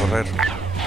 Correr.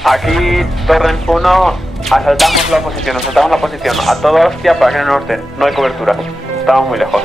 Aquí, Torrent 1, asaltamos la posición, asaltamos la posición. A toda hostia para que no nos. No hay cobertura. Estamos muy lejos.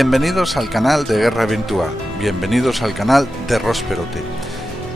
Bienvenidos al canal de Guerra Virtual, bienvenidos al canal de Rosperote.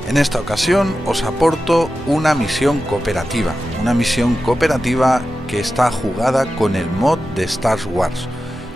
En esta ocasión os aporto una misión cooperativa, una misión cooperativa que está jugada con el mod de Star Wars.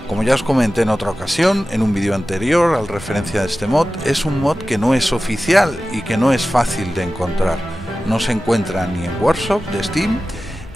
Como ya os comenté en otra ocasión, en un vídeo anterior al referencia de este mod, es un mod que no es oficial y que no es fácil de encontrar. No se encuentra ni en Workshop de Steam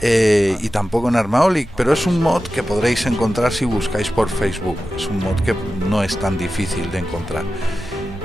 eh, y tampoco en Armaolic, pero es un mod que podréis encontrar si buscáis por Facebook. Es un mod que no es tan difícil de encontrar.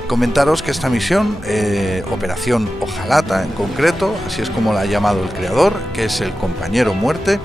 Comentaros que esta misión, eh, Operación Ojalata en concreto, así es como la ha llamado el creador, que es el compañero muerte,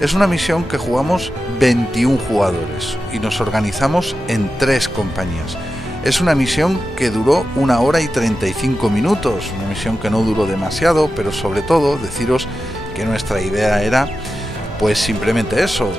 es una misión que jugamos 21 jugadores y nos organizamos en tres compañías. Es una misión que duró una hora y 35 minutos, una misión que no duró demasiado, pero sobre todo deciros que nuestra idea era pues simplemente eso,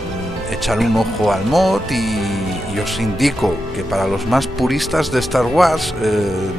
echar un ojo al mod y, os indico que para los más puristas de Star Wars eh,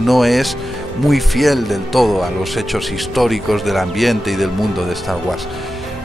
no es muy fiel del todo a los hechos históricos del ambiente y del mundo de Star Wars.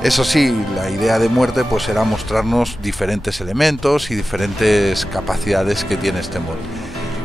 Eso sí, la idea de muerte pues era mostrarnos diferentes elementos y diferentes capacidades que tiene este mod.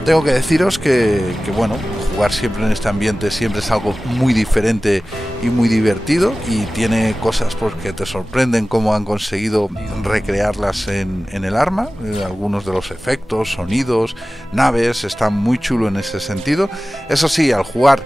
Tengo que deciros que, bueno, jugar siempre en este ambiente siempre es algo muy diferente y muy divertido y tiene cosas porque te sorprenden cómo han conseguido recrearlas en, en el arma, eh, algunos de los efectos, sonidos, naves, están muy chulo en ese sentido. Eso sí, al jugar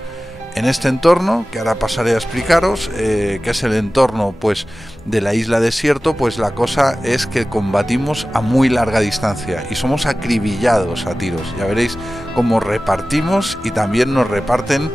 en este entorno que ahora pasaré a explicaros eh, que es el entorno pues de la isla desierto pues la cosa es que combatimos a muy larga distancia y somos acribillados a tiros ya veréis cómo repartimos y también nos reparten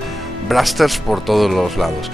blasters por todos los lados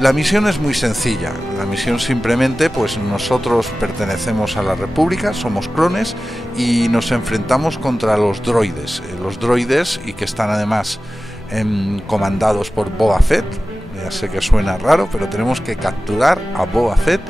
la misión es muy sencilla. La misión simplemente, pues nosotros pertenecemos a la República, somos clones y nos enfrentamos contra los droides. Eh, los droides y que están además em, comandados por Boba Fett. Ya sé que suena raro, pero tenemos que capturar a Boba Fett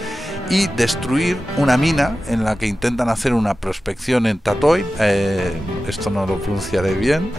y destruir una mina en la que intentan hacer una prospección en Tatooine. Eh, esto no lo pronunciaré bien.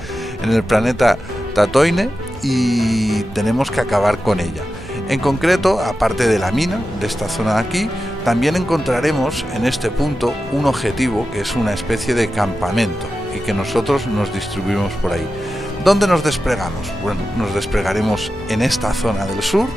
En el planeta Tatooine y tenemos que acabar con ella. En concreto, aparte de la mina de esta zona de aquí, también encontraremos en este punto un objetivo que es una especie de campamento y que nosotros nos distribuimos por ahí. ¿Dónde nos desplegamos? Bueno, nos desplegaremos en esta zona del sur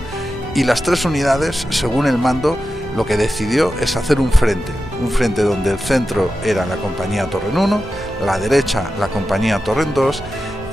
y las tres unidades, según el mando, lo que decidió es hacer un frente, un frente donde el centro era la compañía Torren 1, la derecha la compañía Torren 2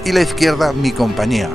y la izquierda mi compañía,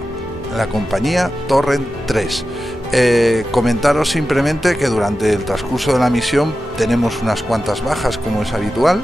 la compañía Torren 3. Eh, comentaros simplemente que durante el transcurso de la misión tenemos unas cuantas bajas como es habitual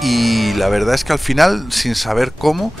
y la verdad es que al final sin saber cómo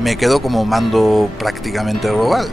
me quedo como mando prácticamente global.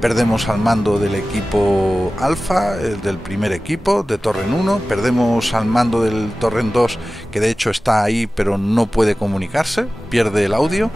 Perdemos al mando del equipo alfa el del primer equipo de Torren 1 perdemos al mando del Torren 2 que de hecho está ahí pero no puede comunicarse pierde el audio.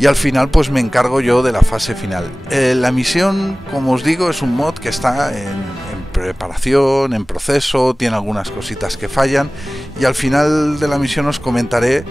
Y al final pues me encargo yo de la fase final. Eh, la misión, como os digo, es un mod que está en, en, preparación, en proceso, tiene algunas cositas que fallan. Y al final de la misión os comentaré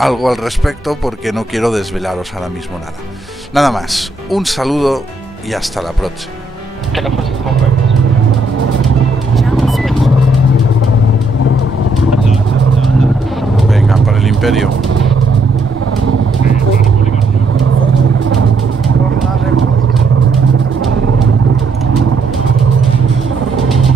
algo al respecto porque no quiero desvelaros ahora mismo nada. Nada más, un saludo y hasta la próxima. Venga, para el imperio.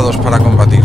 Creados para combatir.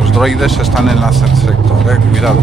Los droides están en el sector, eh, cuidado.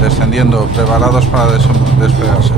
Descendiendo, preparados para des- despegarse.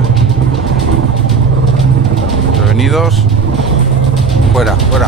Prevenidos. Fuera, fuera.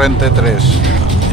Torrente 3.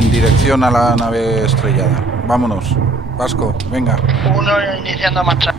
En dirección a la nave estrellada. Vámonos. Vasco, venga. Uno iniciando marcha.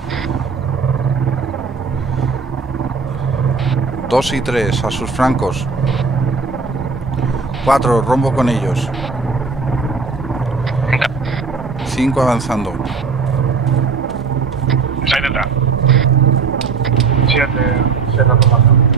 2 y 3 a sus francos. 4, rombo con ellos. 5 avanzando. Seis detrás. Siete, siete tomando.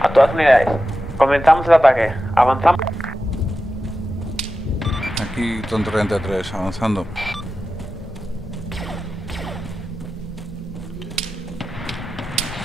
A todas unidades. Comenzamos el ataque. Avanzamos. Aquí Torrente 3 avanzando.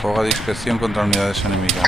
Fuego a discreción contra unidades enemigas.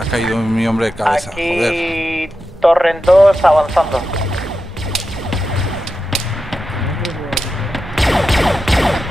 Ha caído mi hombre de cabeza. Joder. aquí Torrent 2 avanzando.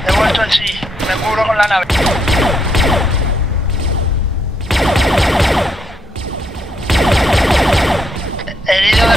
He vuelto en sí, me cubro con la nave.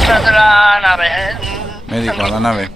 Detrás de la nave. ¿eh? Médico a la nave.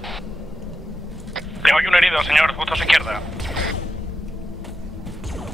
Tengo aquí un herido, señor, justo a su izquierda.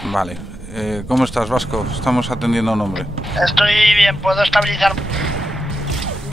Vale. Eh, ¿Cómo estás, Vasco? Estamos atendiendo a un hombre. Estoy bien, puedo estabilizar.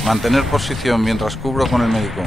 Mantener posición mientras cubro con el médico.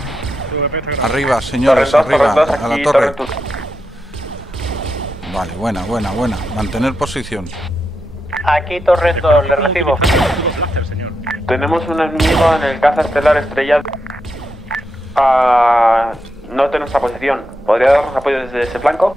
Arriba, señores, Torrent 2, arriba, Torrent 2, a la torre. Torrent 2. Vale, buena, buena, buena. Mantener posición. Aquí Torrent 2, le recibo. Tenemos un enemigo en el caza estelar estrellado. Ah, no de nuestra posición. ¿Podría darnos apoyo desde ese flanco?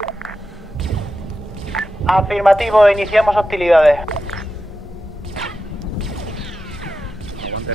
Afirmativo, iniciamos hostilidades.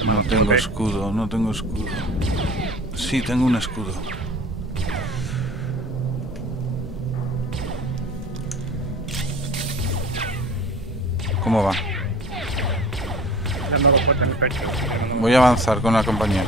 No tengo escudo, no tengo escudo. Sí, tengo un escudo. ¿Cómo va? Voy a avanzar con la compañía.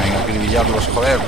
Venga, acribillarlos, joder.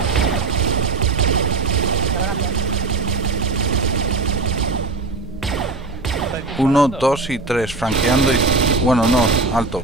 Uno, dos y tres, franqueando y... Bueno, no, alto.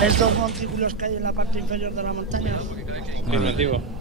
¿Ves dos montículos que hay en la parte inferior de la montaña? Vale.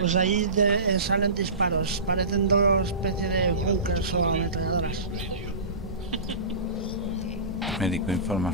Pues ahí de- eh, salen disparos, parecen dos especies de bunkers o ametralladoras. Médico, informa.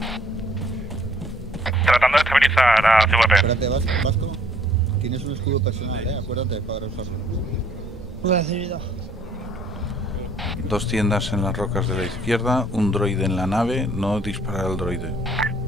Tratando de estabilizar a CVP. Espérate, Vasco, Vasco. Tienes un escudo personal, eh. Acuérdate para usarlo. Recibido. Dos tiendas en las rocas de la izquierda, un droide en la nave, no disparar al droide.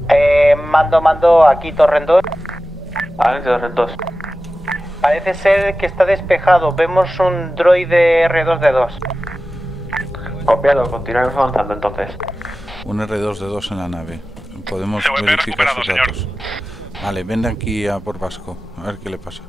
Eh, mando, mando, aquí Torrent 2. Adelante, Torrent 2. Parece ser que está despejado. Vemos un droide R2D2. Copiado, continuaremos avanzando entonces. Un R2D2 en la nave. Podemos verificar sus señor. datos. Vale, ven aquí a por Vasco, a ver qué le pasa.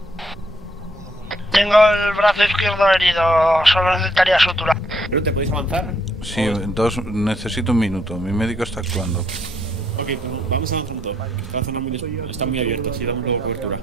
Tengo el brazo izquierdo herido, solo necesitaría sutura. ¿Pero te podéis avanzar? Sí, dos, necesito un minuto, mi médico está actuando. Ok, pues vamos avanzando. Esta zona muy está muy abierta, así damos luego cobertura.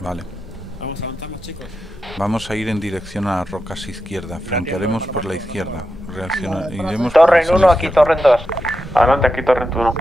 Vale. Vamos, avanzamos, chicos. Vamos a ir en dirección a las rocas izquierda, franquearemos por la izquierda. Reacciona, iremos por Torrent la 1, aquí. Torrent 2. Adelante, aquí Torrent 1.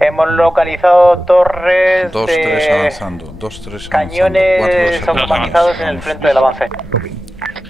Hemos localizado torres Dos, de tres avanzando, dos, tres avanzando. cañones cuatro desactivados. automatizados en el frente del avance.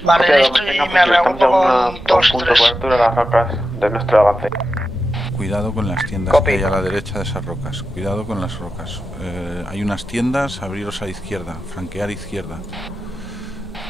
Vale, Copiado, listo y mantengamos me reúno con una 2, conjunto 3. cobertura de las rocas de nuestro avance. Cuidado con las tiendas Copy. que hay a la derecha de esas rocas. Cuidado con las rocas. Eh, hay unas tiendas, abriros a la izquierda, franquear izquierda.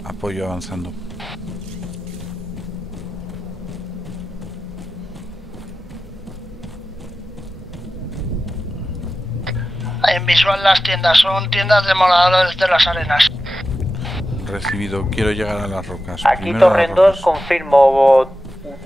Apoyo avanzando. En visual las tiendas son tiendas de moradores de las arenas. Recibido, quiero llegar a las rocas. Aquí Primero Torren 2, rocas. confirmo.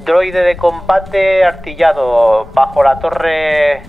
Droide de combate artillado bajo la torre.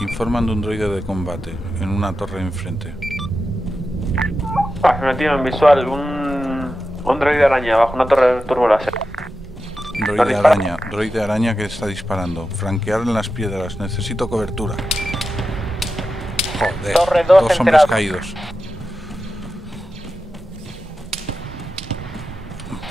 Informan de un droide de combate en una torre enfrente. Afirmativo en visual, un, un droide araña bajo una torre de turboláser. Droide araña, droide araña que está disparando. Franquear en las piedras, necesito cobertura. Joder, Torre dos, dos hombres enterado. caídos.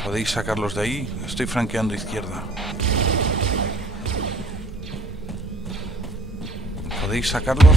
¿Podéis sacarlos de ahí? Estoy franqueando izquierda. ¿Podéis sacarlos?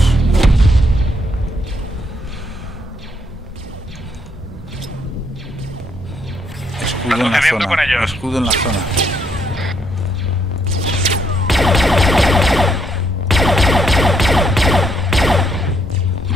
Escudo en la zona. Escudo en la zona.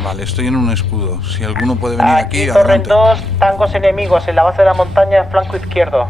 Vale, estoy en un escudo. Si alguno puede venir aquí, Aquí adelante. 2, tangos enemigos en la base de la montaña, flanco izquierdo.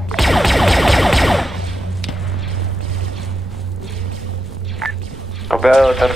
Copiado de torre.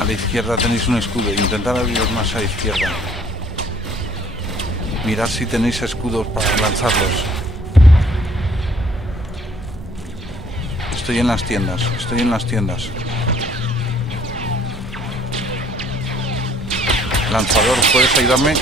A la izquierda tenéis un escudo. Intentad abriros más a la izquierda. Mirad si tenéis escudos para lanzarlos. Estoy en las tiendas. Estoy en las tiendas. Lanzador, ¿puedes ayudarme?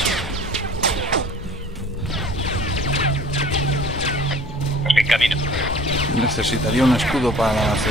En camino. Necesitaría un escudo para la lance.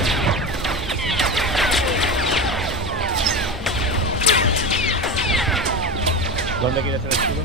¿Dónde quieres el escudo?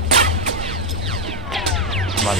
Vale.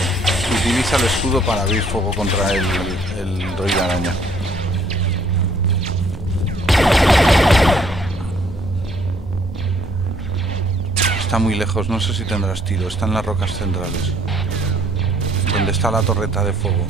Utiliza el escudo para abrir fuego contra el, el droide araña. Está muy lejos, no sé si tendrás tiro. Está en las rocas centrales. Donde está la torreta de fuego.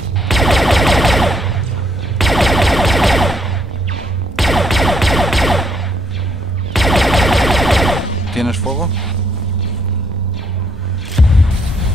¿Tienes fuego?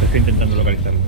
Estoy intentando localizarlo.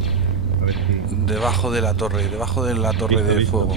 A ver si. Debajo de la torre, debajo de la torre Visto, de visto. fuego.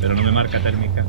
Pero no me marca térmica.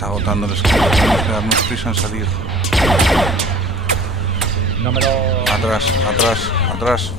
Está agotando el escudo. Tenemos que darnos prisa en salir. No me lo. Atrás, atrás, atrás.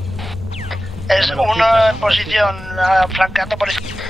Es uno en posición, ah, flanqueando por izquierda.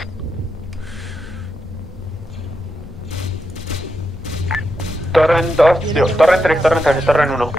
Torren 2, digo, Torren 3, Torren 3, Torren 1.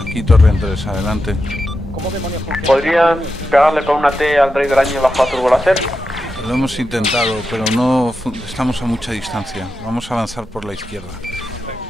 Aquí torre 3, adelante. ¿Podrían pegarle con una T al droide araña bajo la turboláser? Lo hemos intentado, pero no estamos a mucha distancia. Vamos a avanzar por la izquierda.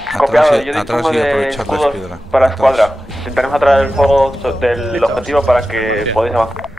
Atrás, Copiado, yo atrás y de aprovechar la piedra. para Atrás. escuadra. Intentaremos atraer el fuego del objetivo para que podáis avanzar.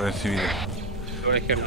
Recibido. La.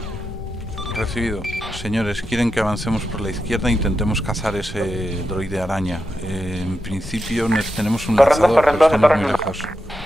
Recibido. Señores, quieren que avancemos por la izquierda e intentemos cazar ese droide araña. Eh, en principio ne- tenemos un Torre dos, lanzador, torre pero dos, estamos torre muy dos. lejos.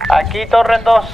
Aquí Torren 2.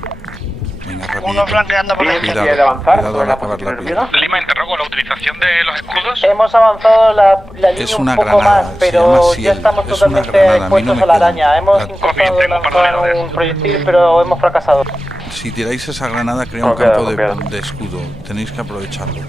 Venga, Uno rapidito. flanqueando por la ¿Tienen izquierda. posibilidad de avanzar cuidado al la acabar? Lima, interrogo la utilización de los escudos. Hemos avanzado la, la línea Es un una poco granada, más, pero ya estamos es totalmente no expuestos me a la araña. Hemos La- intentado Copia, un lanzar unidades. un proyectil, pero hemos fracasado. Si tiráis esa granada, crea un campo de, de escudo. Tenéis que aprovecharlo.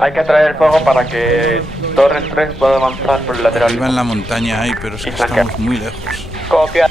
Hay que atraer el fuego para que Torren 3 pueda avanzar por el lateral. Arriba en la montaña hay, pero es que estamos muy lejos. Copia.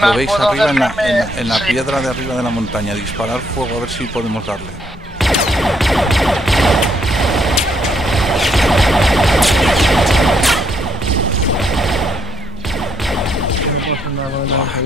Lo veis ¿puedo arriba en la, en la- en piedra de arriba de la montaña. Disparar fuego a ver si podemos darle.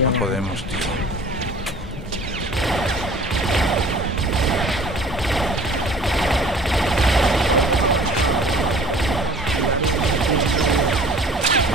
No podemos, tío.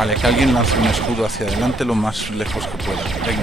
Vale, que alguien lance un escudo hacia adelante lo más lejos que pueda. Venga.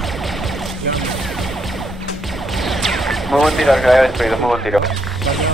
Muy buen tiro, que haya despedido, muy buen tiro.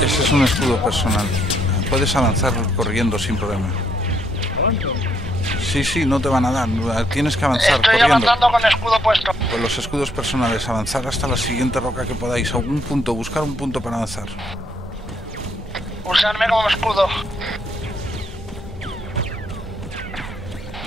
Ese es un escudo personal. Puedes avanzar corriendo sin problema. Sí, sí, no te van a dar. Tienes que avanzar Estoy corriendo. avanzando con escudo puesto. Con los escudos personales, avanzar hasta la siguiente roca que podáis. A un punto, buscar un punto para avanzar. Usarme como escudo.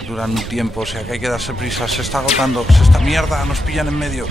Duran un tiempo, o sea que hay que darse prisa. Se está agotando. Se está mierda, nos pillan en medio.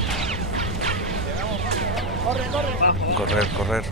Correr, correr.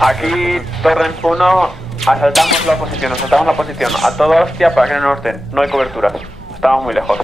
Aquí, Torrent 1, asaltamos la posición, asaltamos la posición. A toda hostia para que no nos den. No hay cobertura. Estamos muy lejos.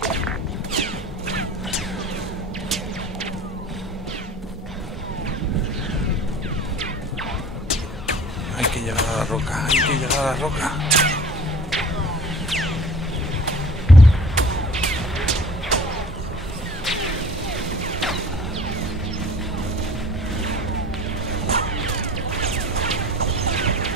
Hay que llegar a la roca, hay que llegar a la roca.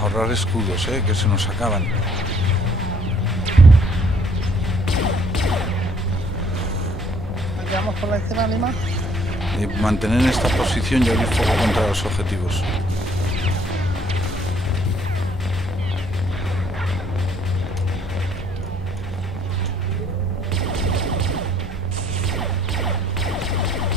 Ahorrar escudos, eh, que se nos acaban. Vamos por la izquierda, Lima. Y mantener esta posición y abrir fuego contra los objetivos.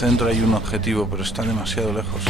Centro hay un objetivo, pero está demasiado lejos.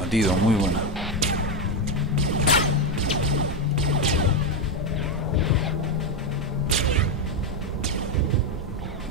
Batido, muy buena.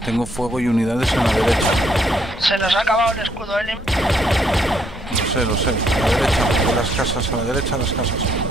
Tengo fuego y unidades en la derecha. Se nos ha acabado el escudo, ¿eh, Lima? Lo sé, lo sé. A la derecha, de las casas, a la derecha de las casas.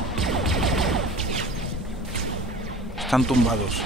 Están tumbados.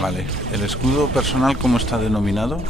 Vale, el escudo personal, ¿cómo está denominado?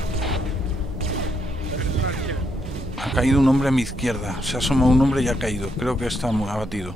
Caído un hombre a mi izquierda. Se ha asomado un hombre y ha caído. Creo que está muy abatido.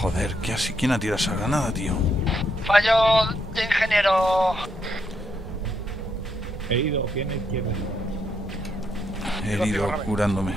Joder, ¿qué así? ¿Quién ha tirado esa granada, tío? Fallo de ingeniero. Herido, tiene izquierda. Herido, curándome.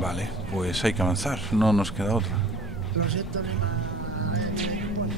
Vale, pues hay que avanzar. No nos queda otra. Eh, bueno,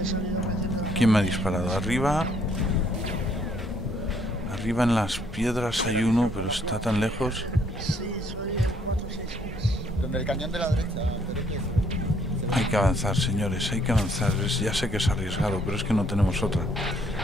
he salido recién de- ¿Quién me ha disparado? Arriba. Arriba en las piedras hay uno, pero está tan lejos. Sí, soy el 466. Donde el cañón de la derecha. Hay que avanzar, señores, hay que avanzar. Ya sé que es arriesgado, pero es que no tenemos otra.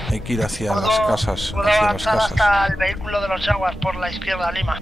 Hay que ir hacia las casas, Puedo hacia las avanzar casas. hasta el vehículo de los aguas por la izquierda, Lima.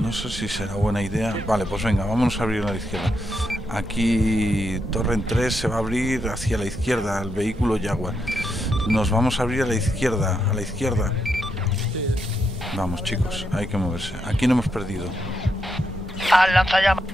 No sé si será buena idea. Vale, pues venga, vamos a abrir a la izquierda. Aquí Torrent 3 se va a abrir hacia la izquierda, el vehículo Jaguar. Nos vamos a abrir a la izquierda, a la izquierda. Vamos, chicos, hay que moverse. Aquí no hemos perdido. Al lanzallamas.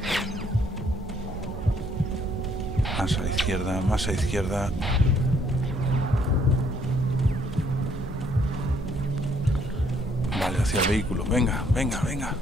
Más a la izquierda, más a la izquierda. Vale, hacia el vehículo. Venga, venga, venga.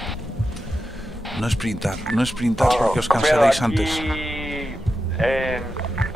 No sprintar, no sprintar porque os cansaréis antes. aquí, En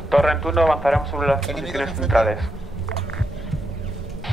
Torrent 1 avanzaremos sobre las posiciones centrales.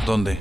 ¿Dónde?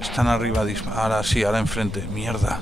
Están arriba, ahora sí, ahora enfrente. Mierda.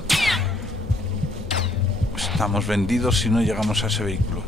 Estamos vendidos si no llegamos a ese vehículo.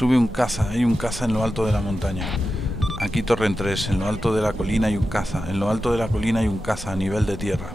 Sube un caza, hay un caza en lo alto de la montaña. Aquí Torrent 3, en lo alto de la colina hay un caza. En lo alto de la colina hay un caza a nivel de tierra.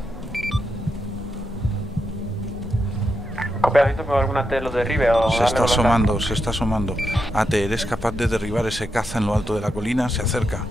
Se está asomando, se está asomando. Ate, ¿eres capaz de derribar ese caza en lo alto de la colina? Se acerca.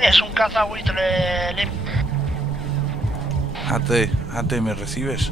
Es un cazabuitre lim- Ate, Ate, ¿me recibes?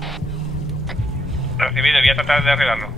Recibido, voy a tratar de arreglarlo.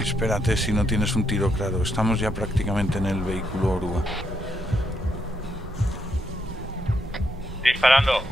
Espérate si no tienes un tiro claro. Estamos ya prácticamente en el vehículo oruga. Disparando.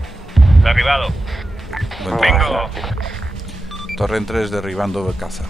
Derribado. Buen Venga. trabajo. Vengo. Torren 3 derribando de caza.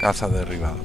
Caza derribado.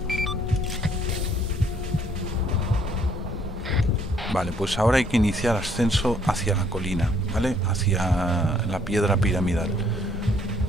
Vale, pues ahora hay que iniciar ascenso hacia la colina, ¿vale? Hacia la piedra piramidal.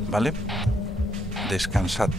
¿Vale? Descansad.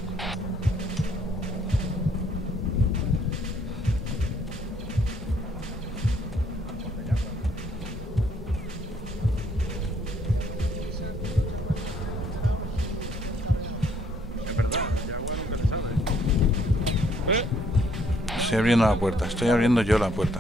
Estoy abriendo la puerta, estoy abriendo yo la puerta.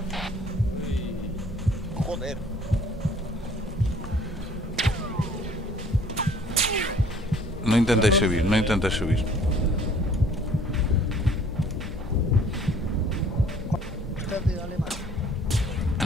No subir, no intentéis subir.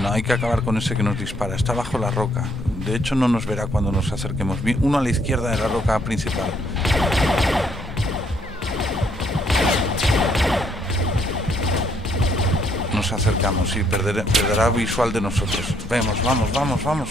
No, hay que acabar con ese que nos dispara. Está bajo la roca. De hecho, no nos verá cuando nos acerquemos. Uno a la izquierda de la roca principal. Nos acercamos y perder- perderá visual de nosotros. Vemos, vamos, vamos, vamos.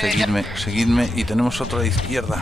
Seguidme, seguidme y tenemos otro a la izquierda.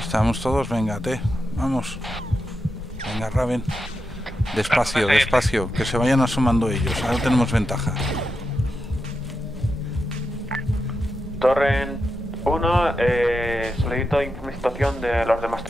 Estamos todos, venga, te, vamos. Venga, Raven. Despacio, despacio, que se vayan asomando ellos. Ahora tenemos ventaja. Torren 1, eh, solicito situación de los demás.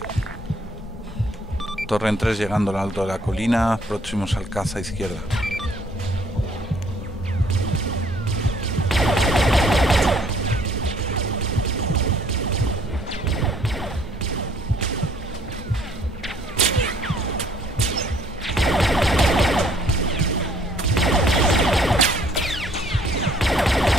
Torren 3 llegando al alto de la colina, próximos al caza izquierda.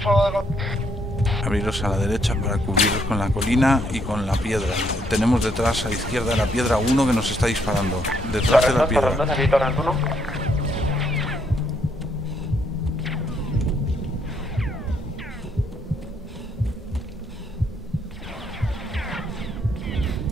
Fuego de Abriros a la derecha para cubriros con la colina y con la piedra. Tenemos detrás a la izquierda de la piedra uno que nos está disparando. Detrás de la 2, Torren piedra. 2, aquí Torren 1.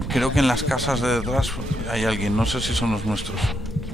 Creo que en las casas de detrás hay alguien, no sé si son los nuestros.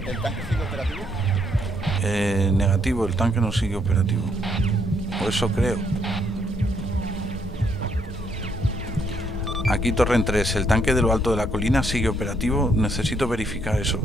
¿El tanque sigue operativo? Eh, negativo, el tanque no sigue operativo. Eso creo. Aquí Torren 3, el tanque de lo alto de la colina sigue operativo. Necesito verificar eso.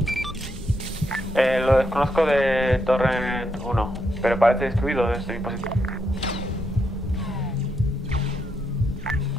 Eh, lo desconozco de Torren 1, pero parece destruido desde mi posición.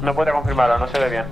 No puede confirmarlo, no se ve bien.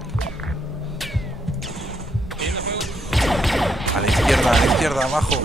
A la izquierda, a la izquierda, abajo.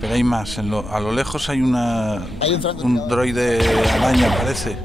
Pero hay más. En lo- a lo lejos hay una Hay un droide araña, parece.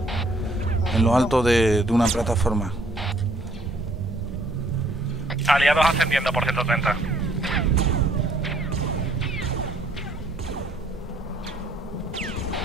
En lo alto de, de una plataforma. Aliados ascendiendo por 130.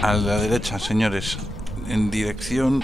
A la derecha, señores. En dirección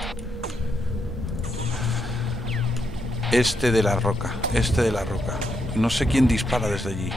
este de la roca. Este de la roca. No sé quién dispara desde allí.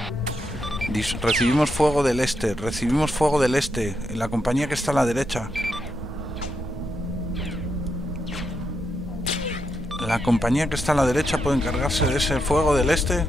Recibimos fuego del este. Recibimos fuego del este. La compañía que está a la derecha. La compañía que está a la derecha puede encargarse de ese fuego del este.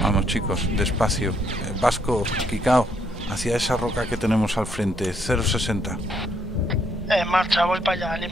Vamos chicos, despacio. Vasco, Kikao, hacia esa roca que tenemos al frente, 060. En marcha, voy para allá.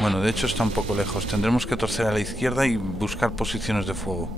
Bueno, de hecho está un poco lejos. Tendremos que torcer a la izquierda y buscar posiciones de fuego.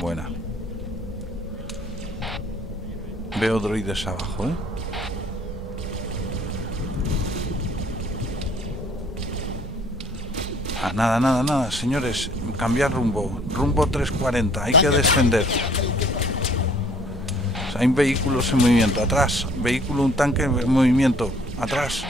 Buena. Veo droides abajo, ¿eh? Nada, nada, nada, señores. Cambiar rumbo. Rumbo 340. Hay que descender. O sea, hay vehículos en movimiento. Atrás. Vehículo, un tanque en movimiento. Atrás.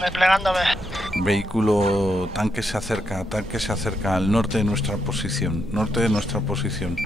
Desplegándome. Vehículo, tanque se acerca, tanque se acerca al norte de nuestra posición, norte de nuestra posición.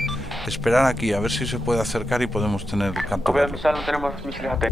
Esperar aquí, a ver si se puede acercar y podemos tener captura. no tenemos misiles AT.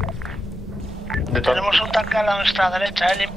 Tenemos un tanque a la nuestra derecha, eh.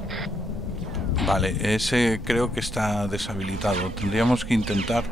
Vale, ese creo que está deshabilitado. Tendríamos que intentar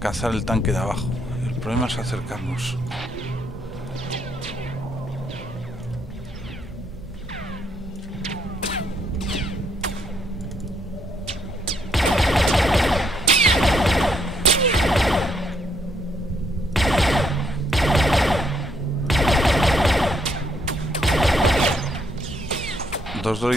cazar el tanque de abajo. El problema es acercarnos.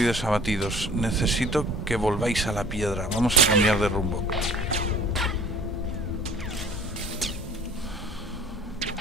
Abatidos. Necesito que volváis a la piedra. Vamos a cambiar de rumbo.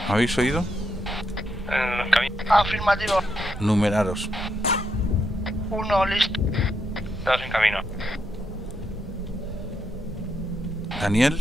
¿Habéis oído? Afirmativo. Numeraros. Uno, listo. Dos en camino. Daniel.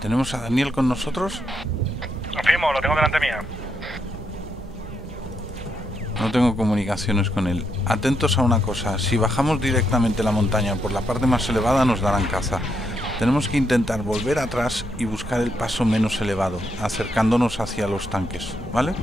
¿Tenemos a Daniel con nosotros? Confirmo, lo tengo delante mía. No tengo comunicaciones con él. Atentos a una cosa, si bajamos directamente la montaña por la parte más elevada nos darán caza. Tenemos que intentar volver atrás y buscar el paso menos elevado, acercándonos hacia los tanques, ¿vale?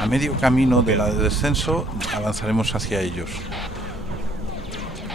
A medio camino de la de descenso avanzaremos hacia ellos.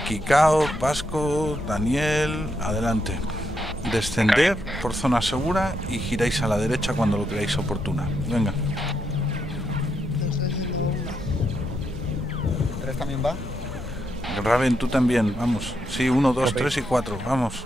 Kikao, Pasco, Daniel, adelante. Descender por zona segura y giráis a la derecha cuando lo creáis oportuna. Venga. Raven, tú también, vamos. Sí, uno, dos, tres y cuatro, vamos.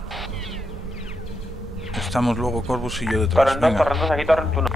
Estamos luego Corvus y yo detrás. Torrent 2, Venga. Torrent 2, aquí Torrent 1.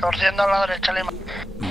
Torciendo a la derecha, Lima.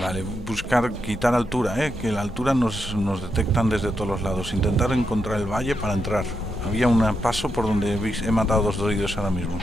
Vale, buscar, quitar altura, ¿eh? que la altura nos, nos detectan desde todos los lados. Intentar encontrar el valle para entrar. Había un paso por donde he- he matado dos droides ahora mismo.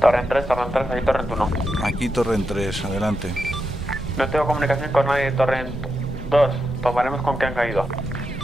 Torrent 3, Torrent 3, aquí Torrent 1. Aquí Torrent 3, adelante. No tengo comunicación con nadie de Torrent 2. Tomaremos con que han caído.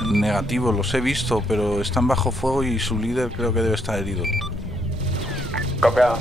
Negativo, los he visto, pero están bajo fuego y su líder creo que debe estar herido. Copiado.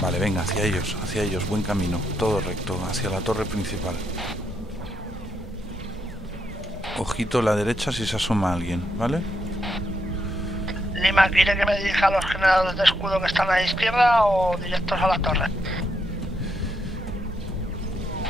Vale, venga, hacia ellos, hacia ellos, buen camino, todo recto, hacia la torre principal. Ojito a la derecha si se asoma alguien, ¿vale? Lima, ¿quiere que me dirija a los generadores de escudo que están a la izquierda o directos a la torre?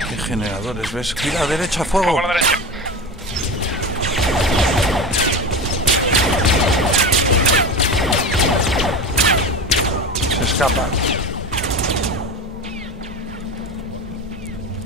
¿Qué generadores ves? ¡Gira derecha, fuego! Fuego derecha. Se escapa.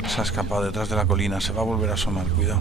Se ha escapado detrás de la colina, se va a volver a asomar, cuidado.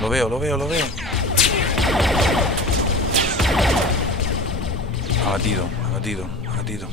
Lo veo, lo veo, lo veo. Abatido, abatido, abatido.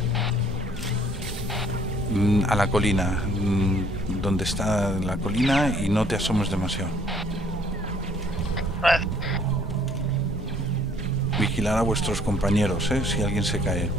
Mm, A la colina, mm, donde está la colina y no te asomes demasiado. Vigilar a vuestros compañeros, ¿eh? si alguien se cae.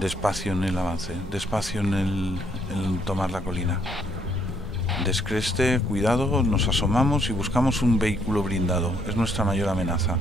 Despacio en el avance, despacio en el en tomar la colina. Descreste, cuidado, nos asomamos y buscamos un vehículo blindado. Es nuestra mayor amenaza.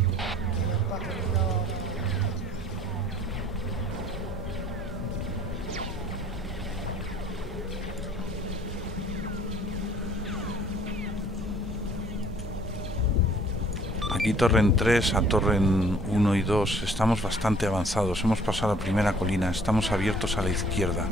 Aquí Torren 3 a Torren 1 y 2 estamos bastante avanzados. Hemos pasado la primera colina. Estamos abiertos a la izquierda.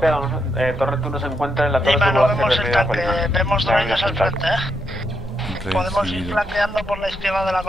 Copiado, eh, Torre 1 se encuentra en la torre Lima, no vemos el tanque. Vemos droides al frente, ¿eh? Podemos ir flanqueando por la izquierda de la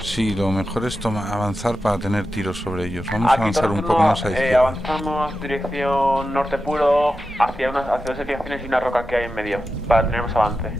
Sí, lo mejor es toma- avanzar para tener tiros sobre ellos. Vamos a avanzar un poco 1, más a eh, izquierda. avanzamos dirección norte puro hacia, unas, hacia dos edificaciones y una roca que hay en medio para tener más avance.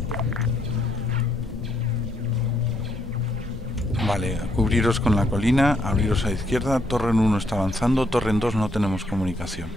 Vale, cubriros con la colina, abriros a izquierda. Torre 1 está avanzando, Torre 2 no tenemos comunicación.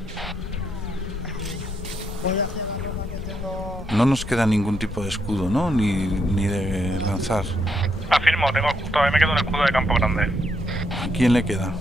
La. No nos queda ningún tipo de escudo, ¿no? Ni, ni de lanzar. Afirmo, tengo, todavía me queda un escudo de campo grande. ¿A quién le queda?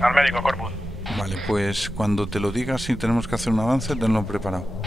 Al médico, Corpus. Vale, pues cuando te lo digas si tenemos que hacer un avance, tenlo preparado.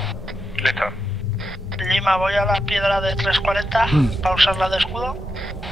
Listo. Lima, voy a la piedra de 340 Mm. para usarla de escudo.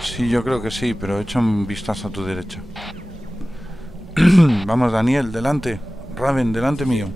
Sí, yo creo que sí, pero echa un vistazo a tu derecha. Vamos, Daniel, delante. Raven, delante mío.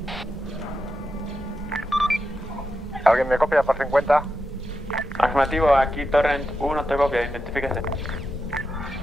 ¿Alguien me copia por 50? Afirmativo, aquí Torrent 1 te copia, identifíquese.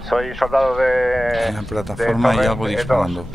Soy soldado de. En la plataforma de hay algo E2. disparando.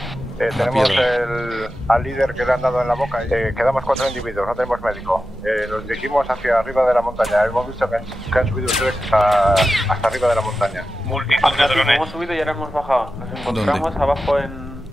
Eh, tenemos el, al líder que le han dado en la boca. Eh, quedamos cuatro individuos, no tenemos médico. Eh, nos dirigimos hacia arriba de la montaña. Hemos visto que han, que han subido ustedes hasta, hasta arriba de la montaña. Multitud de Afirmativo, drones. hemos subido y ahora hemos bajado. Nos encontramos abajo en...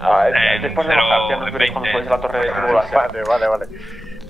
Ah, eh, En después de bajar, ya nos veréis cuando 20. podéis a la torre de. Vale, vale, vale.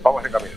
Vamos en camino.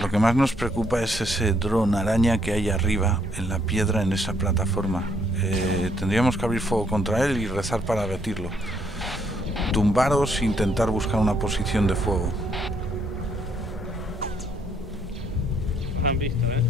Lo que más nos preocupa es ese dron araña que hay arriba en la piedra en esa plataforma. Eh, tendríamos que abrir fuego contra él y rezar para abatirlo. Tumbaros e intentar buscar una posición de fuego. Nos han visto, ¿eh?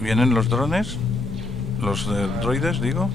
¿Vienen los drones? ¿Los eh, droides, digo?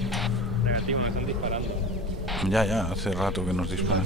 Negativo, me están disparando. Ya, ya, hace rato que nos disparan.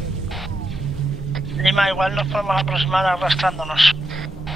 Lima, igual nos podemos aproximar arrastrándonos.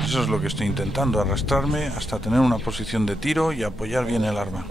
Eso es lo que estoy intentando, arrastrarme hasta tener una posición de tiro y apoyar bien el arma.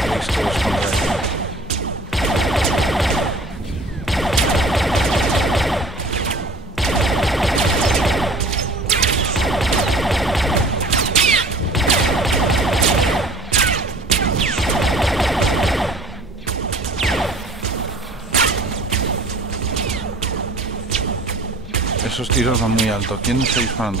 Alto. ¿Quién está disparando?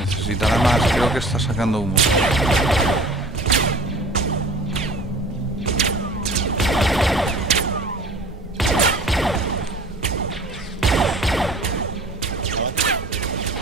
Necesitará más. Creo que está sacando humo.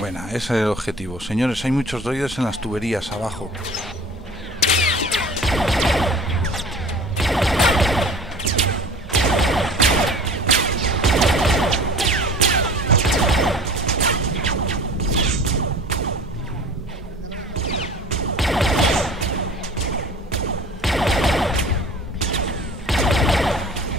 Buena, ese es el objetivo. Señores, hay muchos droides en las tuberías abajo.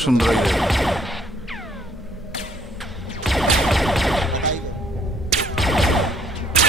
Es un droide.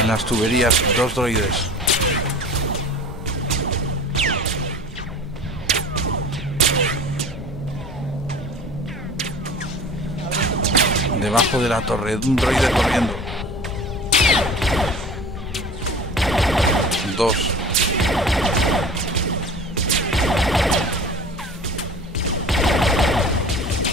En las tuberías, dos droides. Debajo de la torre, un droide corriendo.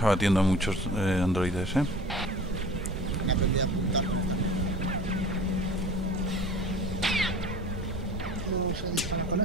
Abatiendo muchos eh, androides, ¿eh?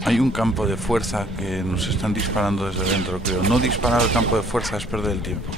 Hay un campo de fuerza que nos están disparando desde dentro, creo. No disparar al campo de fuerza es perder el tiempo.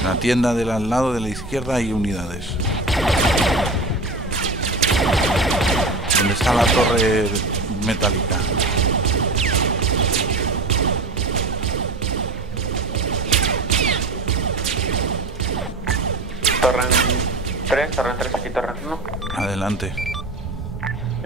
En la tienda del al lado de la izquierda hay unidades. Donde está la torre metálica. Adelante.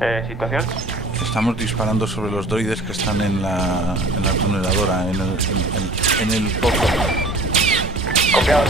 Eh, situación. Estamos disparando sobre los droides que están en la, en la tuneladora, en el, en- en- en el pozo. Copiado.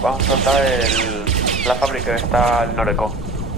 Vamos a saltar el, la fábrica que está al Noreco.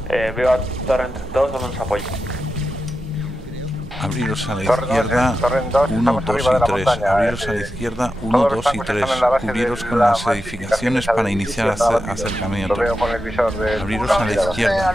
Eh, veo a Torren 2 dándonos apoyo. Abriros a la izquierda, eh, dos, 1, estamos 2 arriba de y la 3. montaña, Abriros a la eh, izquierda, 1, Todos los 2 y tanques 3. están en la base Cubriros con la las edificaciones para iniciar acercamiento. Abriros a la izquierda.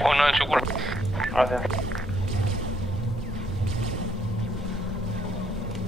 Uno en su curva. Gracias.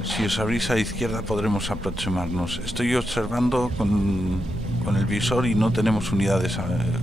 Si os abrís a la izquierda podremos aproximarnos. Estoy observando con, con el visor y no tenemos unidades eh,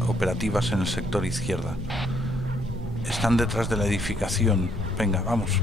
operativas en el sector izquierda. Están detrás de la edificación. Venga, vamos.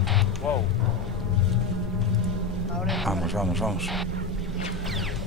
Vamos, vamos, vamos.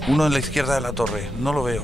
Uno en la izquierda de la torre, no lo veo.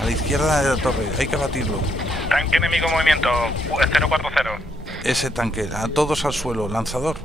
A la izquierda de la torre, hay que batirlo. Tanque enemigo en movimiento. 040. Ese tanque, a todos al suelo, lanzador.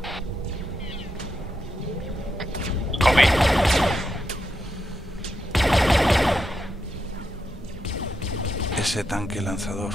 Copy. Ese tanque lanzador.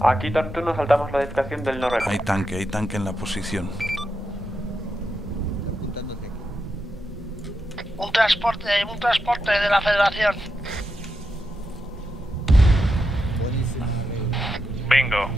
Aquí Torren 1 saltamos la edificación del Noreco. Hay tanque, hay tanque en la posición. Un transporte, un transporte de la Federación. Bingo.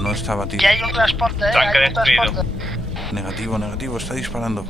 No está batido. Y hay un transporte, ¿eh? Tanque hay un destruido. transporte. Negativo, negativo, está disparando.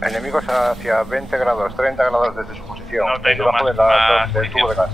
Enemigos hacia 20 grados, 30 grados desde su posición. No tengo debajo más- de la- más del tubo de gas.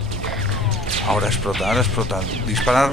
Ahora explota, ahora explota. Disparar.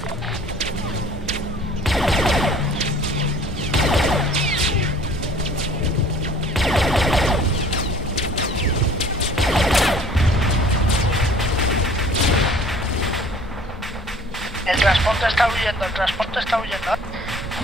El transporte está huyendo, el transporte está huyendo.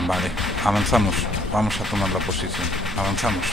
Vale, avanzamos. Vamos a tomar la posición. Avanzamos.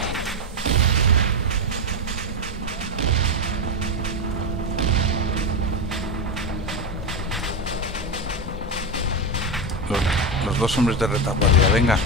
Dos hombres de retaguardia, venga.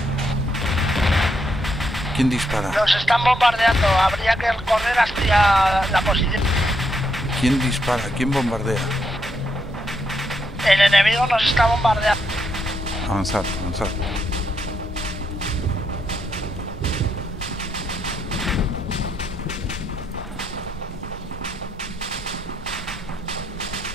¿Quién dispara? Nos están bombardeando, habría que correr hacia la posición. ¿Quién dispara? ¿Quién bombardea? El enemigo nos está bombardeando. Avanzar, avanzar.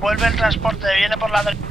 Vuelve el transporte, viene por la derecha.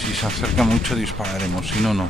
Si se acerca mucho dispararemos, si no, no.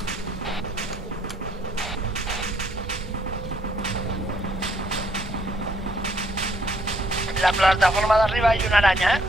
En la plataforma de arriba hay una araña, ¿eh?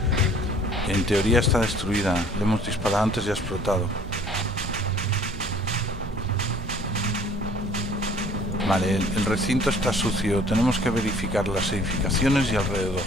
En teoría está destruida. Le hemos disparado antes y ha explotado. Vale, el, el recinto está sucio. Tenemos que verificar las edificaciones y alrededor.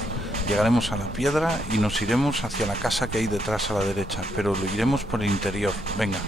Llegaremos a la piedra y nos iremos hacia la casa que hay detrás a la derecha, pero lo iremos por el interior. Venga.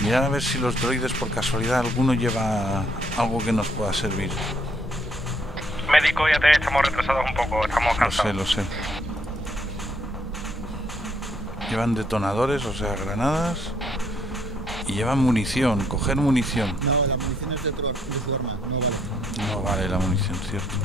Mirad a ver si los droides por casualidad alguno lleva algo que nos pueda servir. Médico, ya te estamos retrasados un poco. Estamos Lo sé, cansados. lo sé. Llevan detonadores, o sea, granadas. Y llevan munición, coger munición. No, la munición es de, otro, de su arma, no vale. No vale la munición, cierto.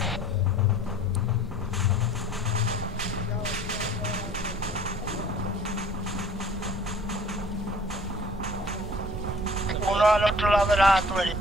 Al otro lado de la tubería.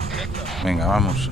Venga, vamos.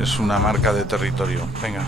Es una marca de territorio. Venga,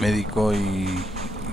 médico y...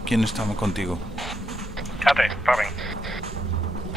¿Quién estamos contigo? Cate, Raven.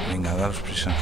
Venga, daros prisa.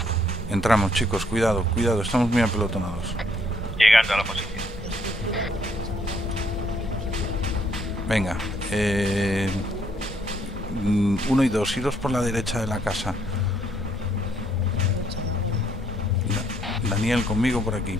Entramos, chicos, cuidado, cuidado, estamos muy apelotonados. Llegando a la posición. Venga, eh, mm, uno y dos, iros por la derecha de la casa. Daniel conmigo por aquí.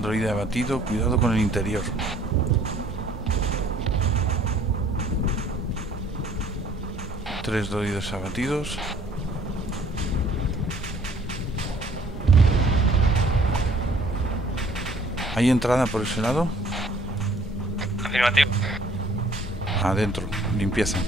Droide abatido, cuidado con el interior. Tres droides abatidos. ¿Hay entrada por ese lado? Afirmativo. Adentro, limpieza.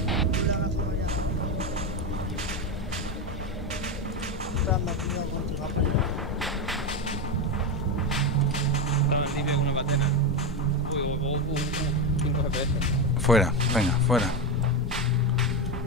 Fuera, venga, fuera.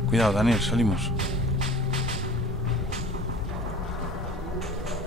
Cuidado, Daniel, salimos.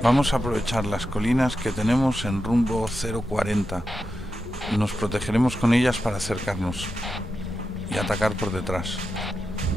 Vamos a aprovechar las colinas que tenemos en rumbo 040. Nos protegeremos con ellas para acercarnos y atacar por detrás.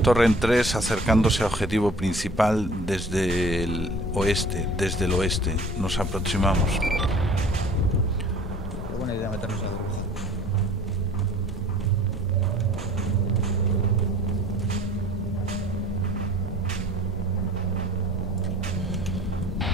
Torren 3 acercándose a objetivo principal desde el oeste, desde el oeste. Nos aproximamos. Qué buena idea meternos en el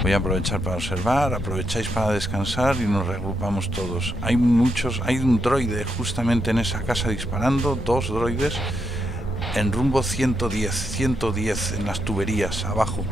Voy a aprovechar para observar, aprovecháis para descansar y nos reagrupamos todos. Hay muchos, hay un droide justamente en esa casa disparando, dos droides en rumbo 110, 110 en las tuberías abajo.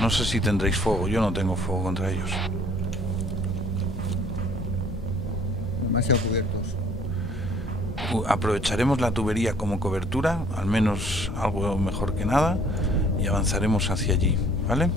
No sé si tendréis fuego, yo no tengo fuego contra ellos. Demasiado cubiertos. U- Aprovecharemos la tubería como cobertura, al menos algo mejor que nada, y avanzaremos hacia allí, ¿vale?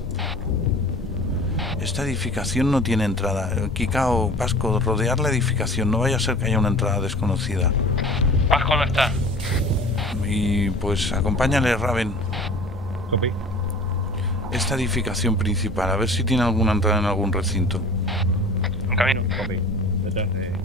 Esta edificación no tiene entrada. Eh, Kikao, Vasco, rodear la edificación, no vaya a ser que haya una entrada desconocida. Vasco no está. Y pues acompáñale, Raven, Copy. esta edificación principal, a ver si tiene alguna entrada en algún recinto. En camino. Copy. Detrás de...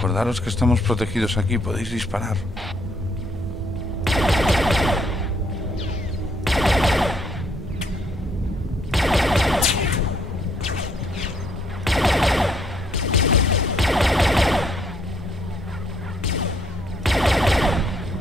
Acordaros que estamos protegidos aquí, podéis disparar.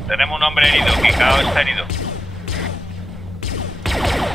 Tenemos un hombre herido. Kikao está herido.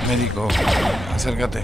Médico, acércate.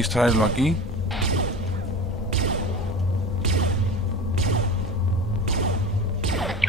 Podéis traerlo aquí.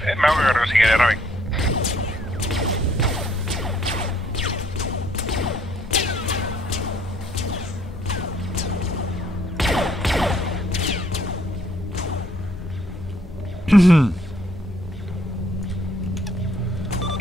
Eh, me hago cargo si quiere, Raven.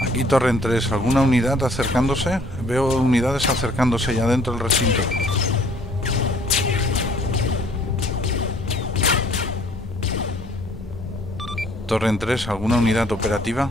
Aquí Torren 3, ¿alguna unidad acercándose? Veo unidades acercándose ya dentro del recinto. Torren 3, ¿alguna unidad operativa?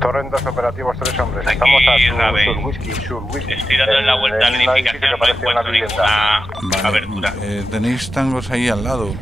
Torren 2 operativos, tres hombres. Aquí, Estamos a sur, sur whisky, sur whisky. Estoy dando la vuelta a la En edificación. No parece una encuentro vivienda. ninguna abertura. eh, tenéis tangos ahí al lado.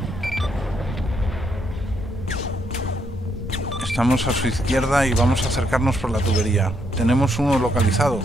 Estamos a su izquierda y vamos a acercarnos por la tubería. Tenemos uno localizado.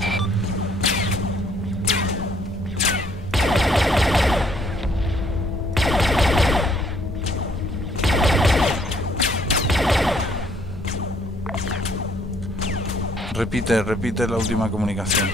Repite, repite la última comunicación.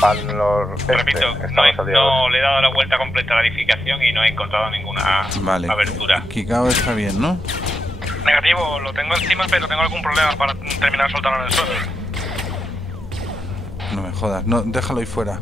Al noreste. Repito, no, he- le he dado la vuelta completa a la edificación y no he encontrado ninguna Vale. abertura. Kikao está bien, ¿no? Negativo, lo tengo encima, pero tengo algún problema para terminar de soltarlo en el suelo. No me jodas, no, déjalo ahí fuera.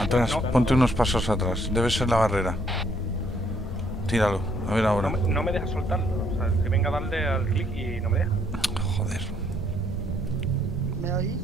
Atrás, ponte unos pasos atrás. Debe ser la barrera. Tíralo, a ver ahora. No me, no me deja soltarlo. O sea, que venga a darle al clic y no me deja. ¿Me oís?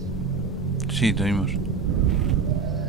Sí, te oímos. Eh,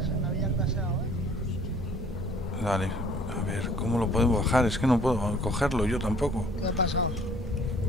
se me había pasado, ¿eh? Dale. A ver, ¿cómo lo podemos bajar? Es que no puedo cogerlo, yo tampoco. ¿Qué ha pasado?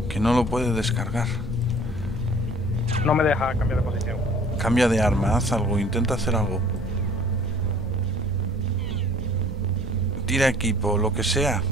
Que no lo puede descargar. No me deja cambiar de posición. Cambia de arma, haz algo, intenta hacer algo. Tira equipo, lo que sea.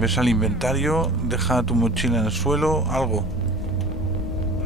Ves al inventario, deja tu mochila en el suelo, algo.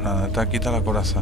Nada, te quita la coraza.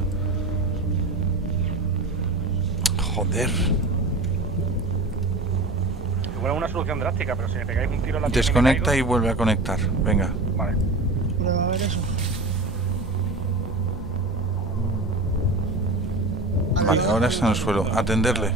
Joder. Igual es una solución drástica, pero si me pegáis un tiro en la Desconecta y vuelve a conectar. Venga. Vale. Prueba a ver eso. Vale, ahora está en el suelo. Atenderle.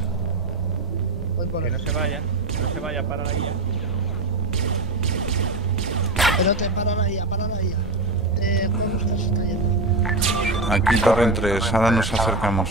Que no se vaya, que no se vaya para la guía. Pero te para la IA, para la IA. Eh. Aquí Torrent 3. Ahora nos acercamos.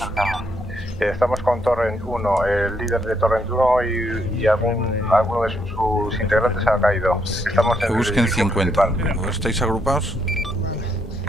Eh, Estamos con Torrent 1, el líder de Torrent 1 y, y algún, alguno de sus, sus integrantes ha caído. Estamos Que en el busquen edificio 50. principal. ¿O ¿Estáis agrupados?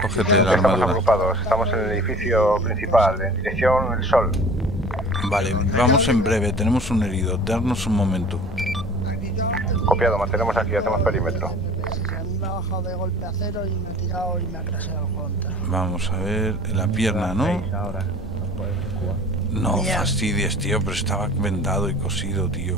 Cógete la Estamos armadura. agrupados, estamos en el edificio principal, en dirección el sol. Vale, vamos en breve. Tenemos un herido. Darnos un momento. Copiado, mantenemos aquí, hacemos perímetro. Me ha bajado de golpe a cero y me ha tirado y me ha crasheado entero. Vamos a ver. La pierna, ¿no? Ahora, no fastidies, tío, pero estaba vendado y cosido, tío.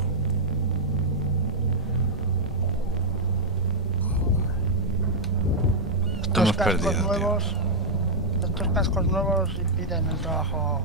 Estos Hemos cascos perdido, tío. nuevos. Estos cascos nuevos impiden el trabajo.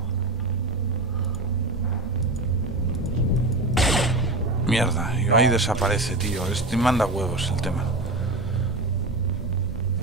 Mierda, y ahí desaparece, tío. Este manda huevos el tema.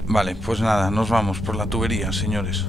Vale, pues nada, nos vamos por la tubería, señores.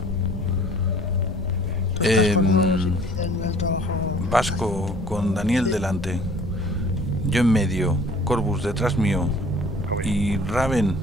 Trabajo. Vasco con Daniel delante. Yo en medio. Corbus detrás mío. Y Raven,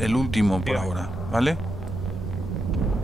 el último por ahora, ¿vale?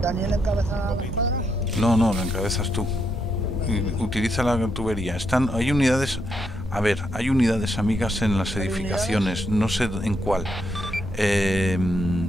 Daniel encabeza la escuadra. No, no, lo encabezas tú. Utiliza la tubería. Están, hay unidades. A ver, hay unidades amigas en las edificaciones. No sé en cuál. Eh,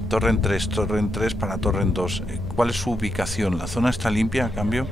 Torrent 3, Torrent 3 para Torrent 2. Eh, ¿Cuál es su ubicación? ¿La zona está limpia a cambio?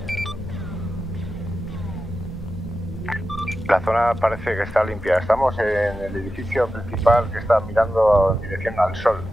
La zona parece que está limpia. Estamos en el edificio principal que está mirando en dirección al sol.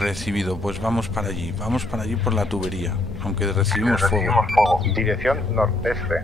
Recibido. Pues vamos para allí. Vamos para allí por la tubería. Aunque recibimos fuego. Recibimos fuego. Dirección nordeste.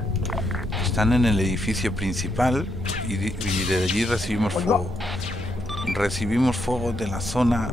Están en el edificio principal y, y de allí recibimos fuego. Recibimos fuego de la zona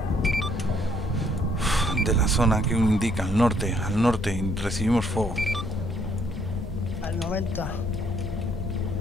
de la zona que indica al norte, al norte recibimos fuego. Al 90.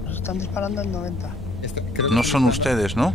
Nos están disparando en 90. Esto- creo No son disparando- ustedes, ¿no?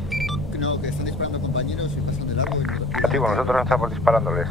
No, que están disparando compañeros y pasan de largo. Y no- Negativo, nosotros no estamos disparándoles.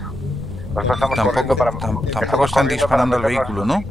Nosotros estamos Tampoco, para. tam- estamos tampoco están para disparando al meternos- vehículo, ¿no?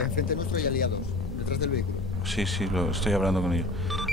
Enfrente nuestro hay aliados, detrás del vehículo. Sí, sí, lo estoy hablando con ellos.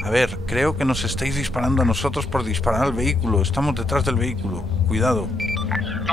A ver, creo que nos estáis disparando a nosotros por disparar al vehículo. Estamos detrás del vehículo. Cuidado.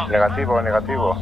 Negativo, negativo.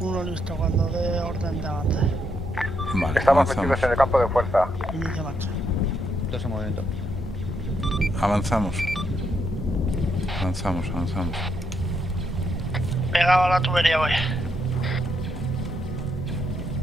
Uno listo cuando dé orden de avanzar. Vale, Estamos avanzamos. metidos en el campo de fuerza. Inicia marcha. Avanzamos. Avanzamos, avanzamos. Pegado a la tubería voy.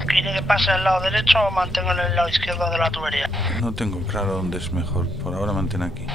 ¿Quiere que pase al lado derecho o mantengo en el lado izquierdo de la tubería? No tengo claro dónde es mejor. Por ahora mantén aquí.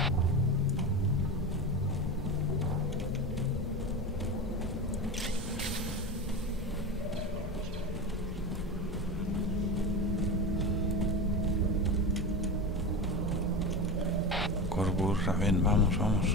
Corbus, Raven, vamos, vamos.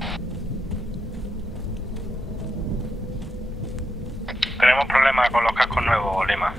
Tenemos problemas con los cascos nuevos, Lima.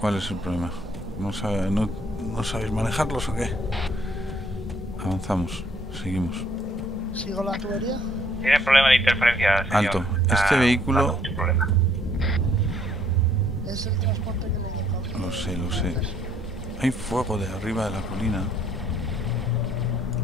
¿Cuál es el problema? ¿No, sabe- no, no sabéis manejarlos o qué? Avanzamos, seguimos. ¿Sigo la tubería? Tiene problemas de interferencia, señor. Alto. Este Ah, vehículo- problema. Es el transporte que le toca. Lo sé, lo sé. Hay fuego de arriba de la colina.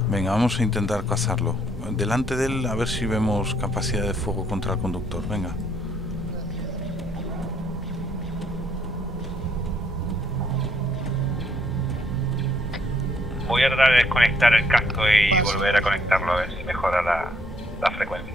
Venga, vamos a intentar cazarlo. Delante de él a ver si vemos capacidad de fuego contra el conductor. Venga. Voy a tratar de desconectar el casco y volver a conectarlo a ver si mejora la, la frecuencia.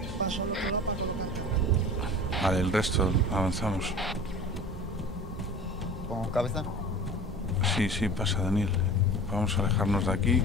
Vale, el resto avanzamos. Con cabeza. Sí, sí, pasa Daniel. Vamos a alejarnos de aquí.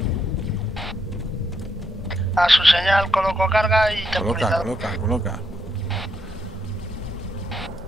A su señal coloco carga y Coloca, temporizador. coloca, coloca.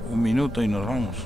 Un minuto y nos vamos.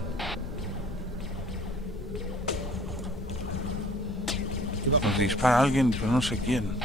Nos dispara alguien, pero no sé quién.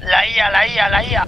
La IA, la IA, la IA.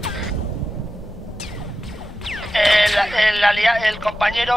El, el, alia- el compañero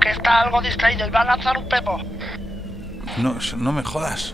que está algo distraído y va a lanzar un pepo. No, no me jodas.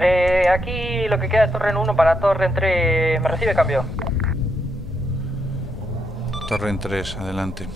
Eh, aquí lo que queda es Torre 1 para Torre entre... ¿Me recibe cambio? Torre en 3, adelante.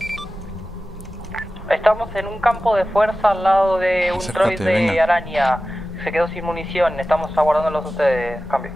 Estamos en un campo de fuerza al lado de un Acércate, droid de venga. araña. Se quedó sin munición. Estamos aguardándolos a ustedes. Cambio.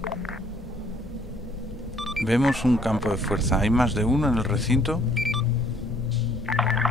Vemos un campo de fuerza. ¿Hay más de uno en el recinto?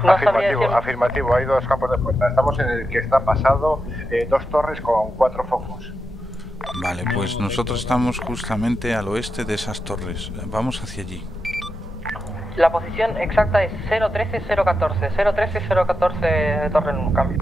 No afirmativo, decir- afirmativo, hay dos campos de fuerza. Estamos en el que está pasado eh, dos torres con cuatro focos. Vale, pues nosotros estamos justamente al oeste de esas torres. Vamos hacia allí. La posición exacta es 013-014. 013-014 de Torre 1. Cambio.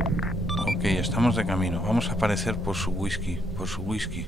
Ok, estamos de camino. Vamos a aparecer por su whisky, por su whisky.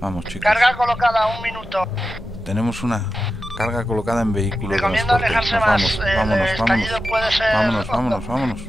Vamos, chicos. Carga colocada, un minuto. Tenemos una carga colocada en vehículo de Recomiendo alejarse Nos más. vamos, El vámonos, vámonos. estallido puede ser. Vámonos, hondo. vámonos, vámonos.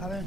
A ver,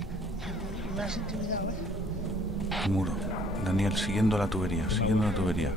me has intimidado, ¿eh? Muro. Daniel, siguiendo la tubería, siguiendo la tubería.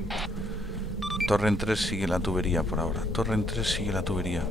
Torre en 3 sigue la tubería por ahora. Torre en 3 sigue la tubería.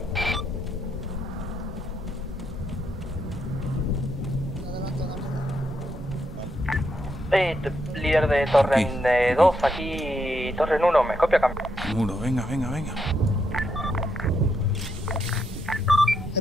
Eh, líder de Torre Aquí. 2, aquí Torre 1. ¿Me copia cambio? El muro, venga, venga, venga.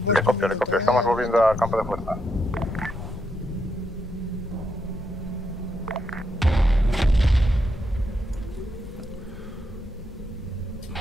Le copio, le copio. Estamos volviendo al campo de fuerza.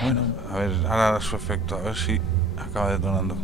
Bueno, a ver, ahora su efecto. A ver si acaba detonando.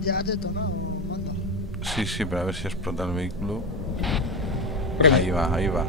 Ya ha detonado, mando. Sí, sí, pero a ver si explota el vehículo. Ahí va, ahí va.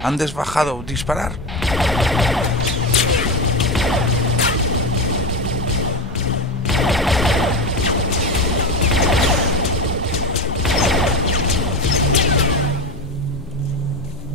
Han desbajado, disparar.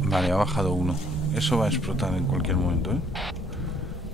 Vale, ha bajado uno. Eso va a explotar en cualquier momento, ¿eh?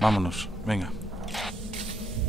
Vámonos, venga.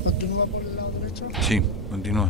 Continúa por el lado derecho. Sí, continúa.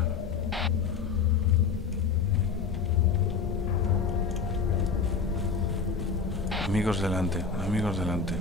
Amigos delante, amigos delante.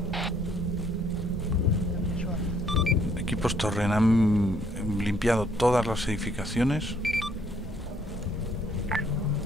Equipos Torren han limpiado todas las edificaciones.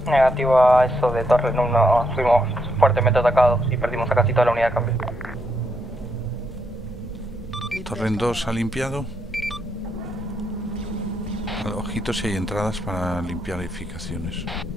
Negativo a eso de Torre 1. Fuimos fuertemente atacados y perdimos a casi toda la unidad de cambio. Torren 2 ha limpiado. Ojito si hay entradas para limpiar edificaciones. Quiere que siga este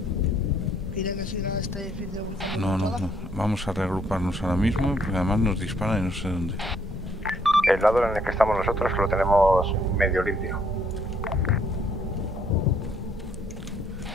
edificio. No, no, no. Vamos a reagruparnos ahora mismo porque además nos disparan y no sé dónde. El lado en el que estamos nosotros que lo tenemos medio limpio.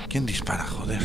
¿Quién dispara, joder?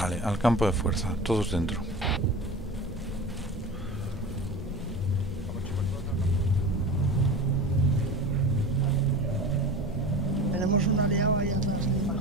Vale, al campo de fuerza, todos dentro. Tenemos un aliado ahí atrás. encima.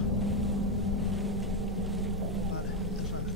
Vale, ya sale.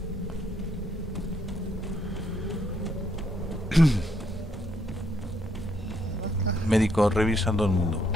Médico, revisa todo el mundo.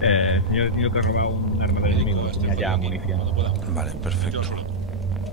Eh, señor, digo que ha robado un arma del enemigo. Este Allá, munición. Vale, perfecto.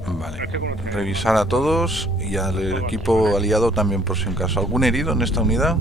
Vale. Revisar a todos y al equipo aliado también por si un caso. ¿Algún herido en esta unidad?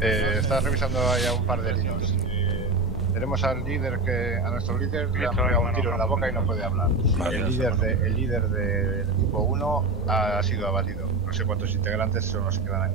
Eh, está revisando ahí a un par de heridos. Eh, tenemos al líder que, a nuestro líder le han pegado un tiro en la boca y no puede hablar. Vale. El líder, de, el líder de- del equipo 1 ha, sido abatido. No sé cuántos integrantes son los que quedan aquí.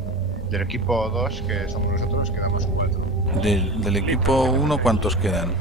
Del equipo 2, que somos nosotros, quedamos 4. Del, del equipo 1, ¿cuántos quedan?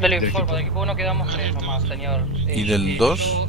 Del informe, equipo. del equipo 1 quedamos 3 nomás, señor. ¿Y del 2?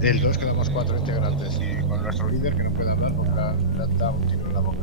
Del 2 quedamos 4 integrantes y con nuestro líder que no puede hablar porque le han dado un tiro en la boca.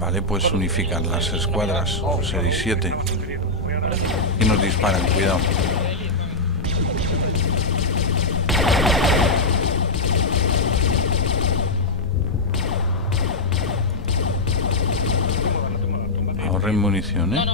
Vale, pues unifican las escuadras. 6 y 7. Y nos disparan, cuidado. Munición, ¿eh?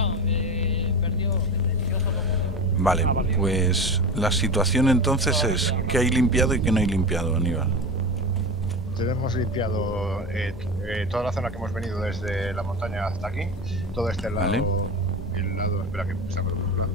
Vale, pues la situación entonces es que hay limpiado y que no hay limpiado, Aníbal. tenemos limpiado eh, eh, toda la zona que hemos venido desde la montaña hasta aquí. Todo este lado. Vale. El lado. Espera que se abra por otro lado.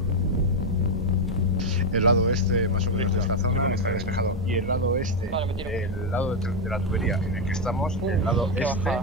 El lado este, más o menos, de esta zona está despejado. Y el lado este, Vale, el lado de, de la tubería en el que estamos, el lado este,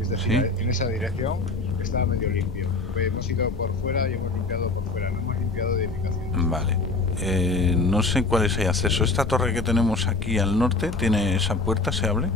es decir, Sí. en esa dirección, está medio limpio. Pues hemos ido por fuera y hemos limpiado por fuera. No hemos limpiado de edificaciones. Vale. Eh, no sé cuáles hay acceso. Esta torre que tenemos aquí al norte, ¿tiene esa puerta? ¿Se abre?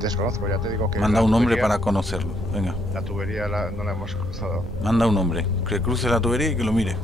Desconozco, ya te digo que. Manda un hombre para conocerlo. Venga, La tubería la- no la hemos cruzado. manda un hombre. Que cruce la tubería y que lo mire.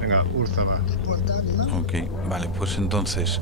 Venga, ¿no? Ok, vale, pues entonces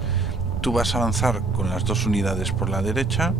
tú vas a avanzar con las dos unidades por la derecha,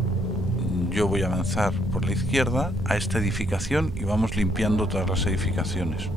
yo voy a avanzar por la izquierda a esta edificación y vamos limpiando todas las edificaciones.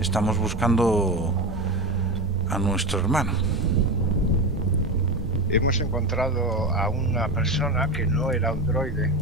Estamos buscando a nuestro hermano. Hemos encontrado a una persona que no era un droide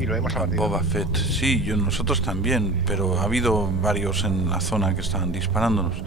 y lo hemos abatido. Boba Fett, sí, yo, nosotros también, pero ha habido varios en la zona que estaban disparándonos,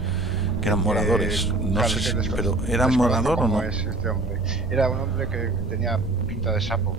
que eran moradores. Eh, No claro, sé si, pero ¿eran morador o no? es este hombre. Era un hombre que tenía pinta de sapo.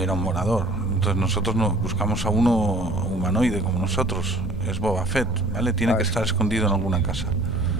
Era un morador. Entonces nosotros no buscamos a uno humanoide como nosotros. Es Boba Fett, ¿vale? Tiene Ah, que es- estar escondido en alguna casa.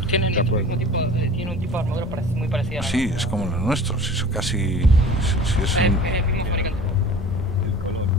Tienen De el acuerdo. mismo tipo, de- tiene un tipo de armadura muy parecida a la Sí, es como los nuestros. Eso casi. Si, si es Eh, un- eh, fabricante.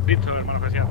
Listo, hermano oficial.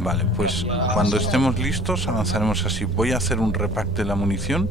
Vale, pues cuando estemos listos avanzaremos así. Voy a hacer un repack de la munición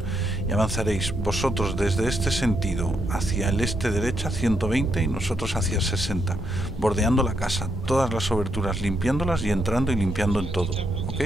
y avanzaréis vosotros desde este sentido hacia el este derecha 120 y nosotros hacia 60, bordeando la casa, todas las oberturas, limpiándolas y entrando y limpiando en todo. ¿Ok?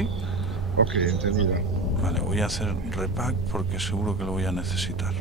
Ok, entendido. Vale, voy a hacer repack porque seguro que lo voy a necesitar.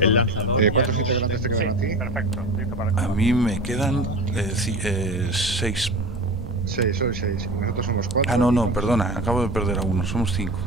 El lanzador. Eh, ¿Cuántos integrantes te quedan a ti? Perfecto, listo para A mí me quedan eh, ci- eh, seis. Seis, soy seis. Nosotros somos cuatro. Ah, no, no, perdona, acabo de perder a uno, somos cinco.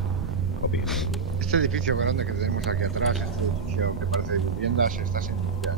Este edificio grande que tenemos aquí atrás, este edificio que parece de viviendas, está sin limpiar.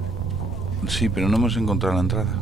Sí, pero no hemos encontrado la entrada.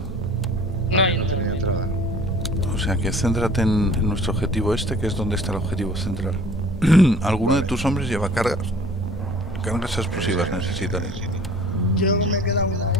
No, yo no tiene entrada. O sea que céntrate en, en nuestro objetivo este, que es donde está el objetivo central. ¿Alguno de tus hombres lleva cargas? Cargas explosivas necesitaré. Yo me queda una, ¿eh, Lima?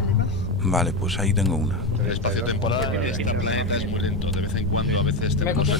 Vale, pues ahí tengo una. El espacio temporal en este planeta es muy lento. De vez en cuando, a veces ¿Me tenemos? Sí,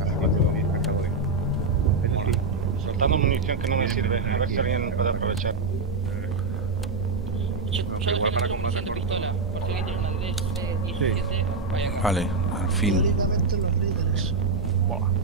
afirmativo. Es decir, soltando munición que no me sirve. A ver si alguien puede aprovechar. Igual para combatir por- pistola, por si alguien tiene una DS-17, vaya acá. Vale, al fin.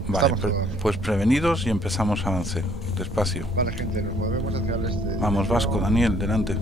Vale, pre- pues prevenidos y empezamos a avanzar. Despacio. Vale, gente, nos movemos hacia el este. Vamos, Vasco, Daniel, delante.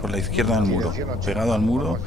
Por la izquierda del muro. Pegado al muro,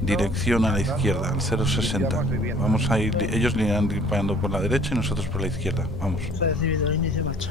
dirección a la izquierda, al 060. Vamos a ir, ellos irán disparando por la derecha y nosotros por la izquierda. Vamos. Recibido, inicio marcha.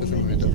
Un momento.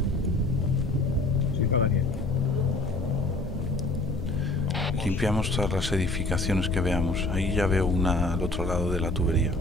Limpiamos todas las edificaciones que veamos. Ahí ya veo una al otro lado de la tubería.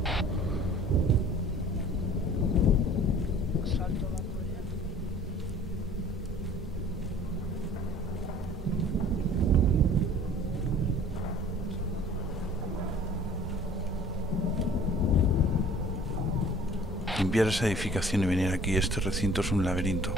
Limpiar esa edificación y venir aquí. Este recinto es un laberinto.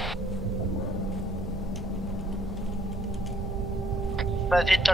Recinto.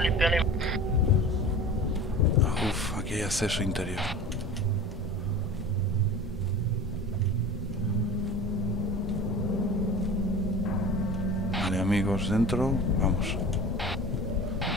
Ah, Uf, aquí hay acceso interior. Vale, amigos, dentro. Vamos.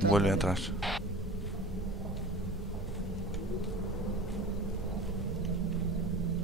Vuelve atrás.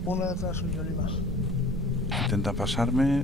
Uno detrás suyo, Lima. Intenta pasarme.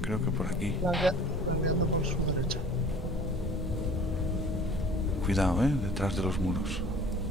Creo que por aquí. Por su derecha. Cuidado, eh, detrás de los muros.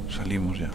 Salimos ya.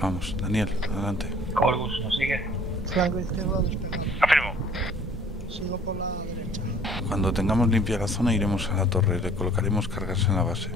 Vamos, Daniel, adelante. Corvus, ¿nos sigue? Flanco izquierdo despegado. Afirmo. Sigo por la derecha. Cuando tengamos limpia la zona iremos a la torre. Le colocaremos cargas en la base.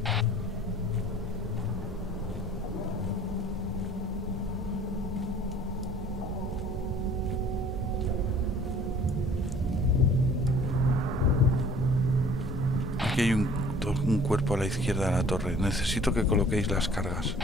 Aquí hay un, to- un cuerpo a la izquierda de la torre. Necesito que coloquéis las cargas.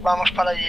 Vamos para allí.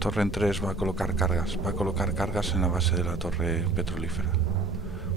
Torre en 3 va a colocar cargas. Va a colocar cargas en la base de la torre petrolífera.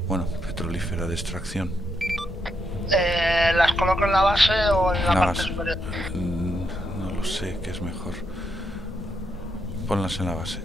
Bueno, petrolífera de extracción. Eh, ¿Las coloco en la base o en la, La parte base. superior? Mm, No lo sé, qué es mejor. Ponlas en la base.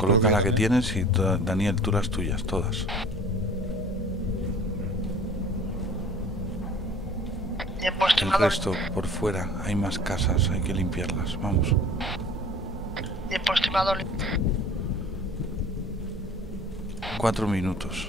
Coloca la que tienes y Daniel, tú las tuyas, todas. Tiempo El estimado, resto por fuera, hay más casas, hay que limpiarlas. Vamos. tiempo estimado. Cuatro minutos.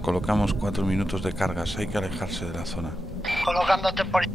Colocamos cuatro minutos de cargas, hay que alejarse de la zona. Colocando temporal.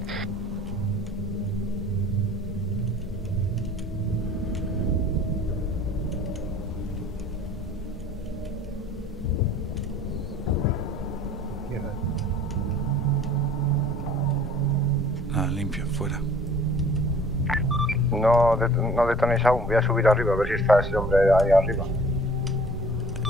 No, det- no detonéis aún, voy a subir arriba a ver si está ese hombre ahí arriba.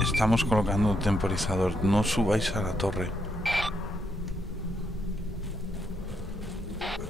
Estamos colocando un temporizador, no subáis a la torre.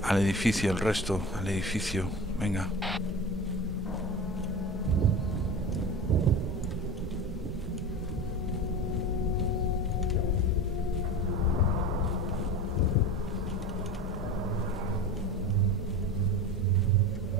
Al edificio, el resto, al edificio. Venga.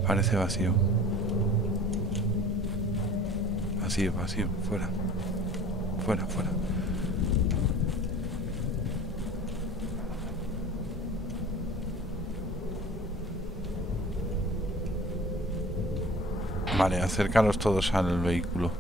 Parece vacío. Vacío, vacío, fuera. Fuera, fuera. Vale, acercaros todos al vehículo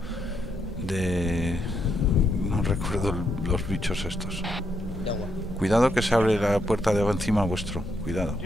de... No recuerdo los bichos estos. Cuidado que se abre la puerta de encima vuestro. Cuidado.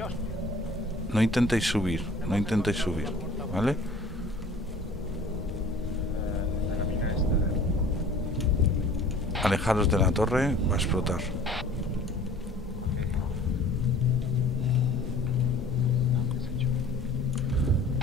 No intentéis subir, no intentéis subir, ¿vale? Alejaros de la torre, va a explotar.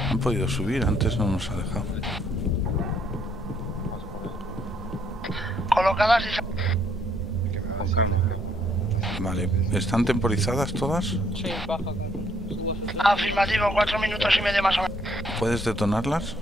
Han podido subir, antes no nos ha dejado. Colocadas y... Vale, ¿están temporizadas todas? Sí, baja. Afirmativo, cuatro minutos y medio más o menos. ¿Puedes detonarlas?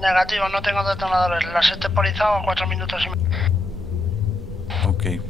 Negativo, no tengo detonadores. Las he temporizado a cuatro minutos y medio.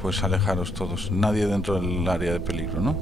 Pues alejaros todos. Nadie dentro del área de peligro, ¿no?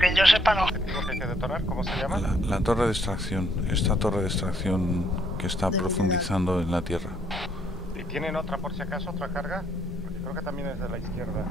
Que yo sepa, no. ¿Qué hay que detonar? ¿Cómo se llama? La, la torre de extracción, esta torre de extracción que está profundizando en la tierra. ¿Y tienen otra por si acaso, otra carga? Porque creo que también es de la izquierda.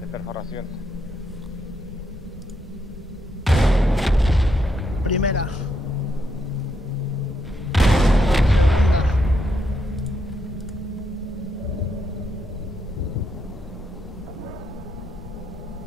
De perforación. Primera.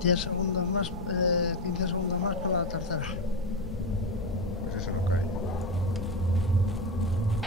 Diez segundos más, eh, 15 segundos más para la tercera. Pues eso no cae.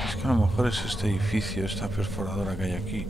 Es que a lo mejor es este edificio, esta perforadora que hay aquí.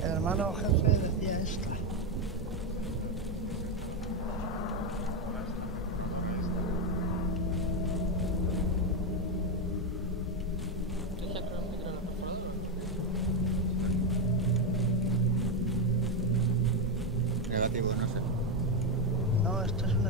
Hermano jefe decía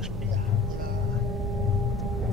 esto es una espía.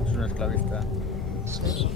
Es una esclavista. Sí.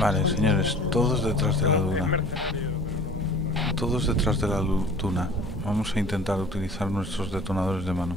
Vale, señores, todos detrás de la duna. Todos detrás de la duna. Vamos a intentar utilizar nuestros detonadores de mano.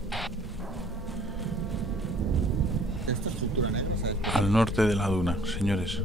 Esta estructura negra se ha despejado. Al norte de la duna, señores.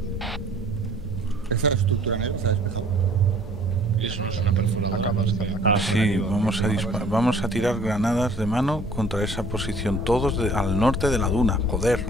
Esta estructura negra se ha despejado. Eso no es una perforadora. Ah, Sí, vamos a disparar, vamos a tirar granadas de mano contra esa posición. Todos de- al norte de la duna, joder.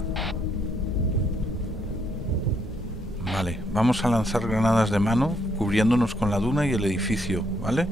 Vale, vamos a lanzar granadas de mano cubriéndonos con la duna y el edificio, ¿vale?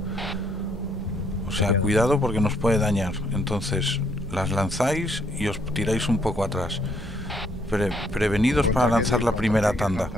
O sea, cuidado porque nos puede dañar. Entonces, las lanzáis y os tiráis un poco atrás. Pre- prevenidos para lanzar la primera tanda,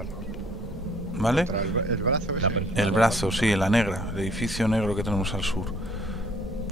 el, brazo. El brazo, sí, la negra, el edificio negro que tenemos al sur.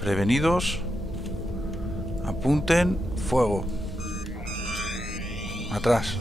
Prevenidos. Apunten, fuego. Atrás.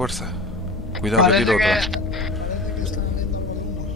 Fuerza. Cuidado que Parece tiro que- otra. Parece que está saliendo algo de humo.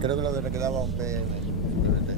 Creo que lo de le quedaba un P. posiblemente.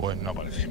Pues no aparece.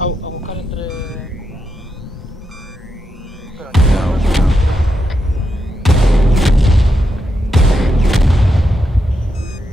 A, a buscar entre.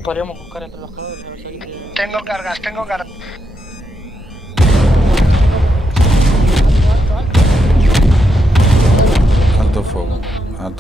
Podríamos buscar entre los cadáveres a ver si alguien tiene- Tengo cargas, tengo cargas.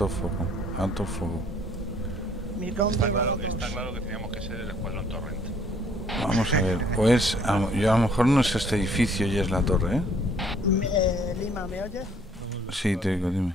Alto fuego, alto count Está claro, dos. está claro que teníamos que ser el escuadrón Torrent. Vamos a ver. O es. A, yo a lo mejor no es este edificio y es la torre, ¿eh? Eh, Lima, ¿me oye? Sí, te digo, dime.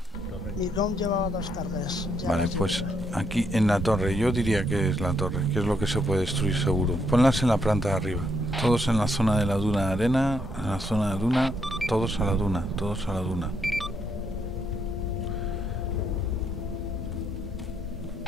Mi llevaba dos cargas. Vale, pues aquí en la torre, yo diría que es la torre, que es lo que se puede destruir seguro. Ponlas en la planta de arriba. Todos en la zona de la duna de arena, en la zona de duna, todos a la duna, todos a la duna.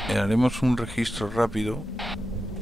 Eh, haremos un registro rápido,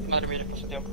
Madre mía, tiempo.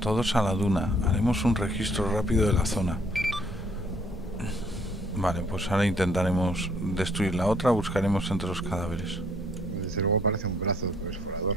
todos a la duna. Haremos un registro rápido de la zona. Vale, pues ahora intentaremos destruir la otra, buscaremos entre los cadáveres. Desde luego parece un brazo perforador.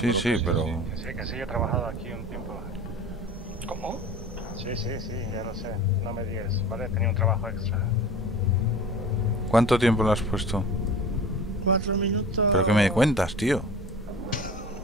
Sí, sí, pero... Sí, que sí, he trabajado aquí un tiempo. ¿Cómo? Sí, sí, sí, ya lo sé. No me digas, ¿vale? Tenía un trabajo extra. ¿Cuánto tiempo le has puesto? Cuatro minutos. ¿Pero qué me cuentas, tío?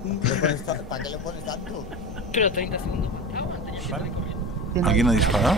¿Le pones ta- ¿Para qué le pones tanto? Pero 30 segundos faltaban, tenía que estar corriendo. ¿Alguien ha disparado?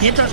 ¡Quietos!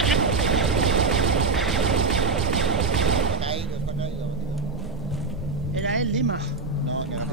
Era él, Lima. No, que no.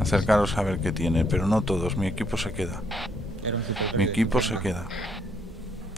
Acercaros a ver qué tiene, pero no todos, mi equipo se queda. Mi equipo se queda.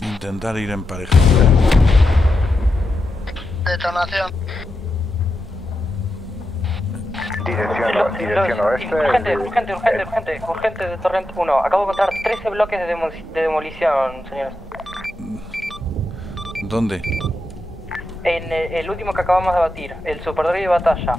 Intentar ir en pareja. Detonación. Dirección, dirección oeste. Urgente, el- urgente, urgente, urgente, urgente de Torrent 1. Acabo de contar 13 bloques de, demo- de demolición, señores. ¿Dónde? En eh, el último que acabamos de batir, el superdroid de batalla.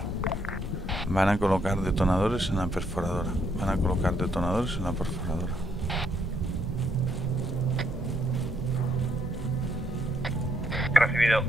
Van a colocar detonadores en la perforadora. Van a colocar detonadores en la perforadora. Recibido.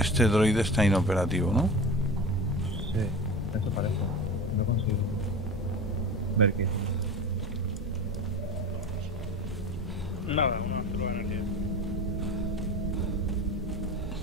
Este droide está inoperativo, ¿no? Sí, eso parece. No consigo ver qué. Nada, una célula de energía.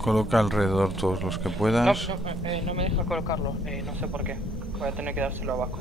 Coloca alrededor todos los que No, puedas. no, eh, no me deja colocarlo, eh, no sé por qué. Voy a tener que dárselo a Vasco.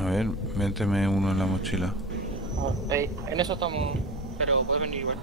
A ver, méteme uno en la mochila. Ah, eh, en eso estamos, pero puedes venir igual.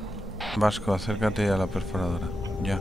Vasco, acércate a la perforadora. Ya.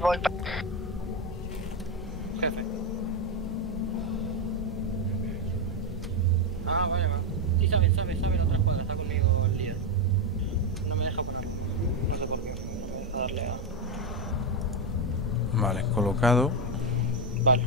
Voy pa- Jefe. Ah, vaya, va. Sí, sabe, sabe, sabe la otra cuadra, está conmigo el líder. No me deja ponerlo. No sé por qué. No me deja darle a. Vale, colocado. Vale.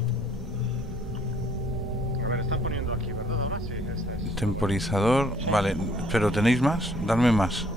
A ver, están poniendo aquí, ¿verdad? Ahora sí, este es. Temporizador. Vale, pero ¿tenéis más? Darme más.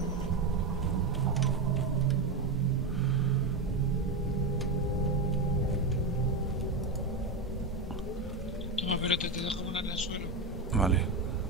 Toma, pero te, te dejo poner en el suelo. Vale.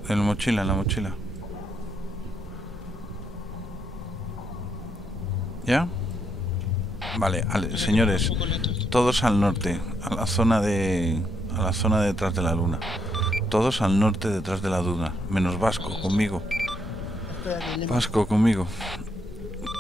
En la mochila, en la mochila. ¿Ya? Vale, ale- señores, todos al norte, a la zona de a la zona detrás de la luna. Todos al norte detrás de la luna, menos Vasco conmigo. Vasco conmigo.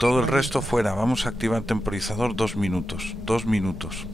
Todo el resto fuera. Vamos a activar temporizador dos minutos. Dos minutos.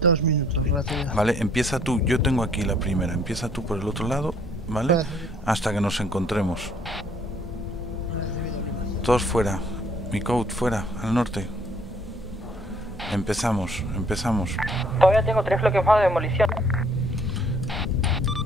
Dos minutos, recibido. Vale, empieza tú. Yo tengo aquí la primera. Empieza tú por el otro lado, ¿vale? Hasta que nos encontremos. Todos fuera. Mi code fuera, al norte. Empezamos, empezamos. Todavía tengo tres bloques más de demolición.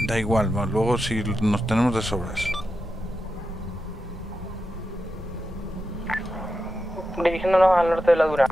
Da igual, luego si nos tenemos de sobras. Dirigiéndonos al norte de la dura.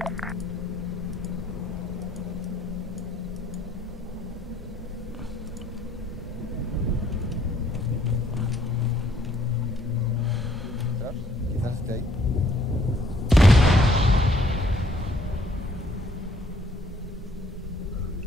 Quizás, quizás esté ahí.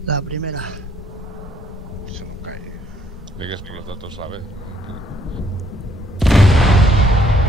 La primera. Se me cae. De que es por los datos, ¿sabes?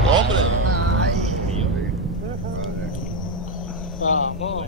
¡Hombre! Vamos.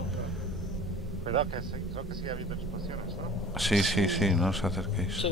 Cuidado que sí, creo que sí ha habido explosiones, ¿no? Sí, sí, sí, no os acerquéis. Sí.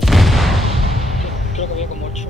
Creo que había como 8.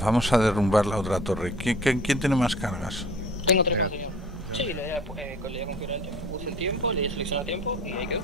Vamos a derrumbar la otra torre. ¿Quién, quién, quién tiene más cargas? Tengo 3 señor. Sí, le di a, le di a configurar el tiempo. Puse el tiempo, le di seleccionar tiempo y ahí quedó.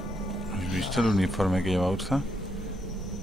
¿Habéis visto el uniforme que lleva Urza?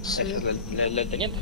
Ese es del, del, del teniente.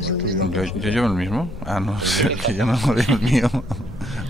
¿Yo, yo llevo el mismo? Ah, no, sí, que yo no veo el mío.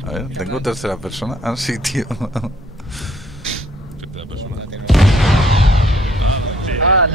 A ver, tengo tercera persona. Ah, sí, tío. Tercera persona. Ah,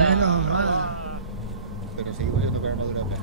Pero seguimos yendo con armadura plana.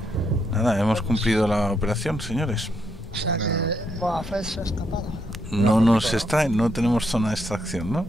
Nada, hemos cumplido la operación, señores. O sea que Boa Fett se ha escapado. No nos extraen, no tenemos zona de extracción, ¿no?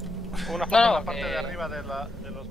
Una No, foto en no, la parte de arriba de, la, de los.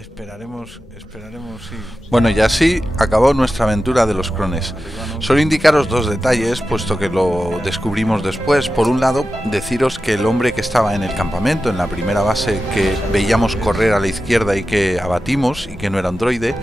Esperaremos, esperaremos, sí. Bueno, y así acabó nuestra aventura de los crones. Solo indicaros dos detalles, puesto que lo descubrimos después. Por un lado, deciros que el hombre que estaba en el campamento, en la primera base que veíamos correr a la izquierda y que abatimos, y que no era androide,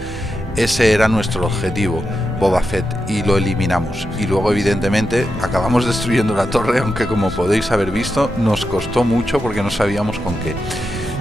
ese era nuestro objetivo, Boba Fett, y lo eliminamos. Y luego, evidentemente, acabamos destruyendo la torre, aunque como podéis haber visto, nos costó mucho porque no sabíamos con qué.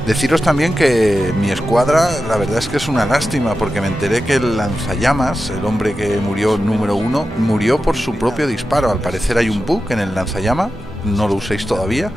Deciros también que mi escuadra, la verdad es que es una lástima, porque me enteré que el lanzallamas, el hombre que murió número uno, murió por su propio disparo. Al parecer hay un bug en el lanzallama, no lo uséis todavía,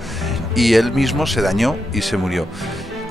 y él mismo se dañó y se murió.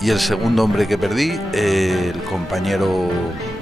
Y el segundo hombre que perdí, eh, el compañero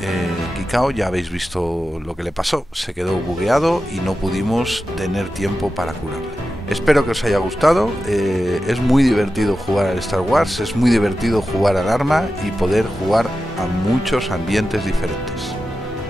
eh, Kikao, ya habéis visto lo que le pasó. Se quedó bugueado y no pudimos tener tiempo para curarle. Espero que os haya gustado. eh, es muy divertido jugar al Star Wars, es muy divertido jugar al arma y poder jugar a muchos ambientes diferentes.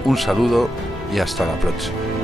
Un saludo y hasta la próxima.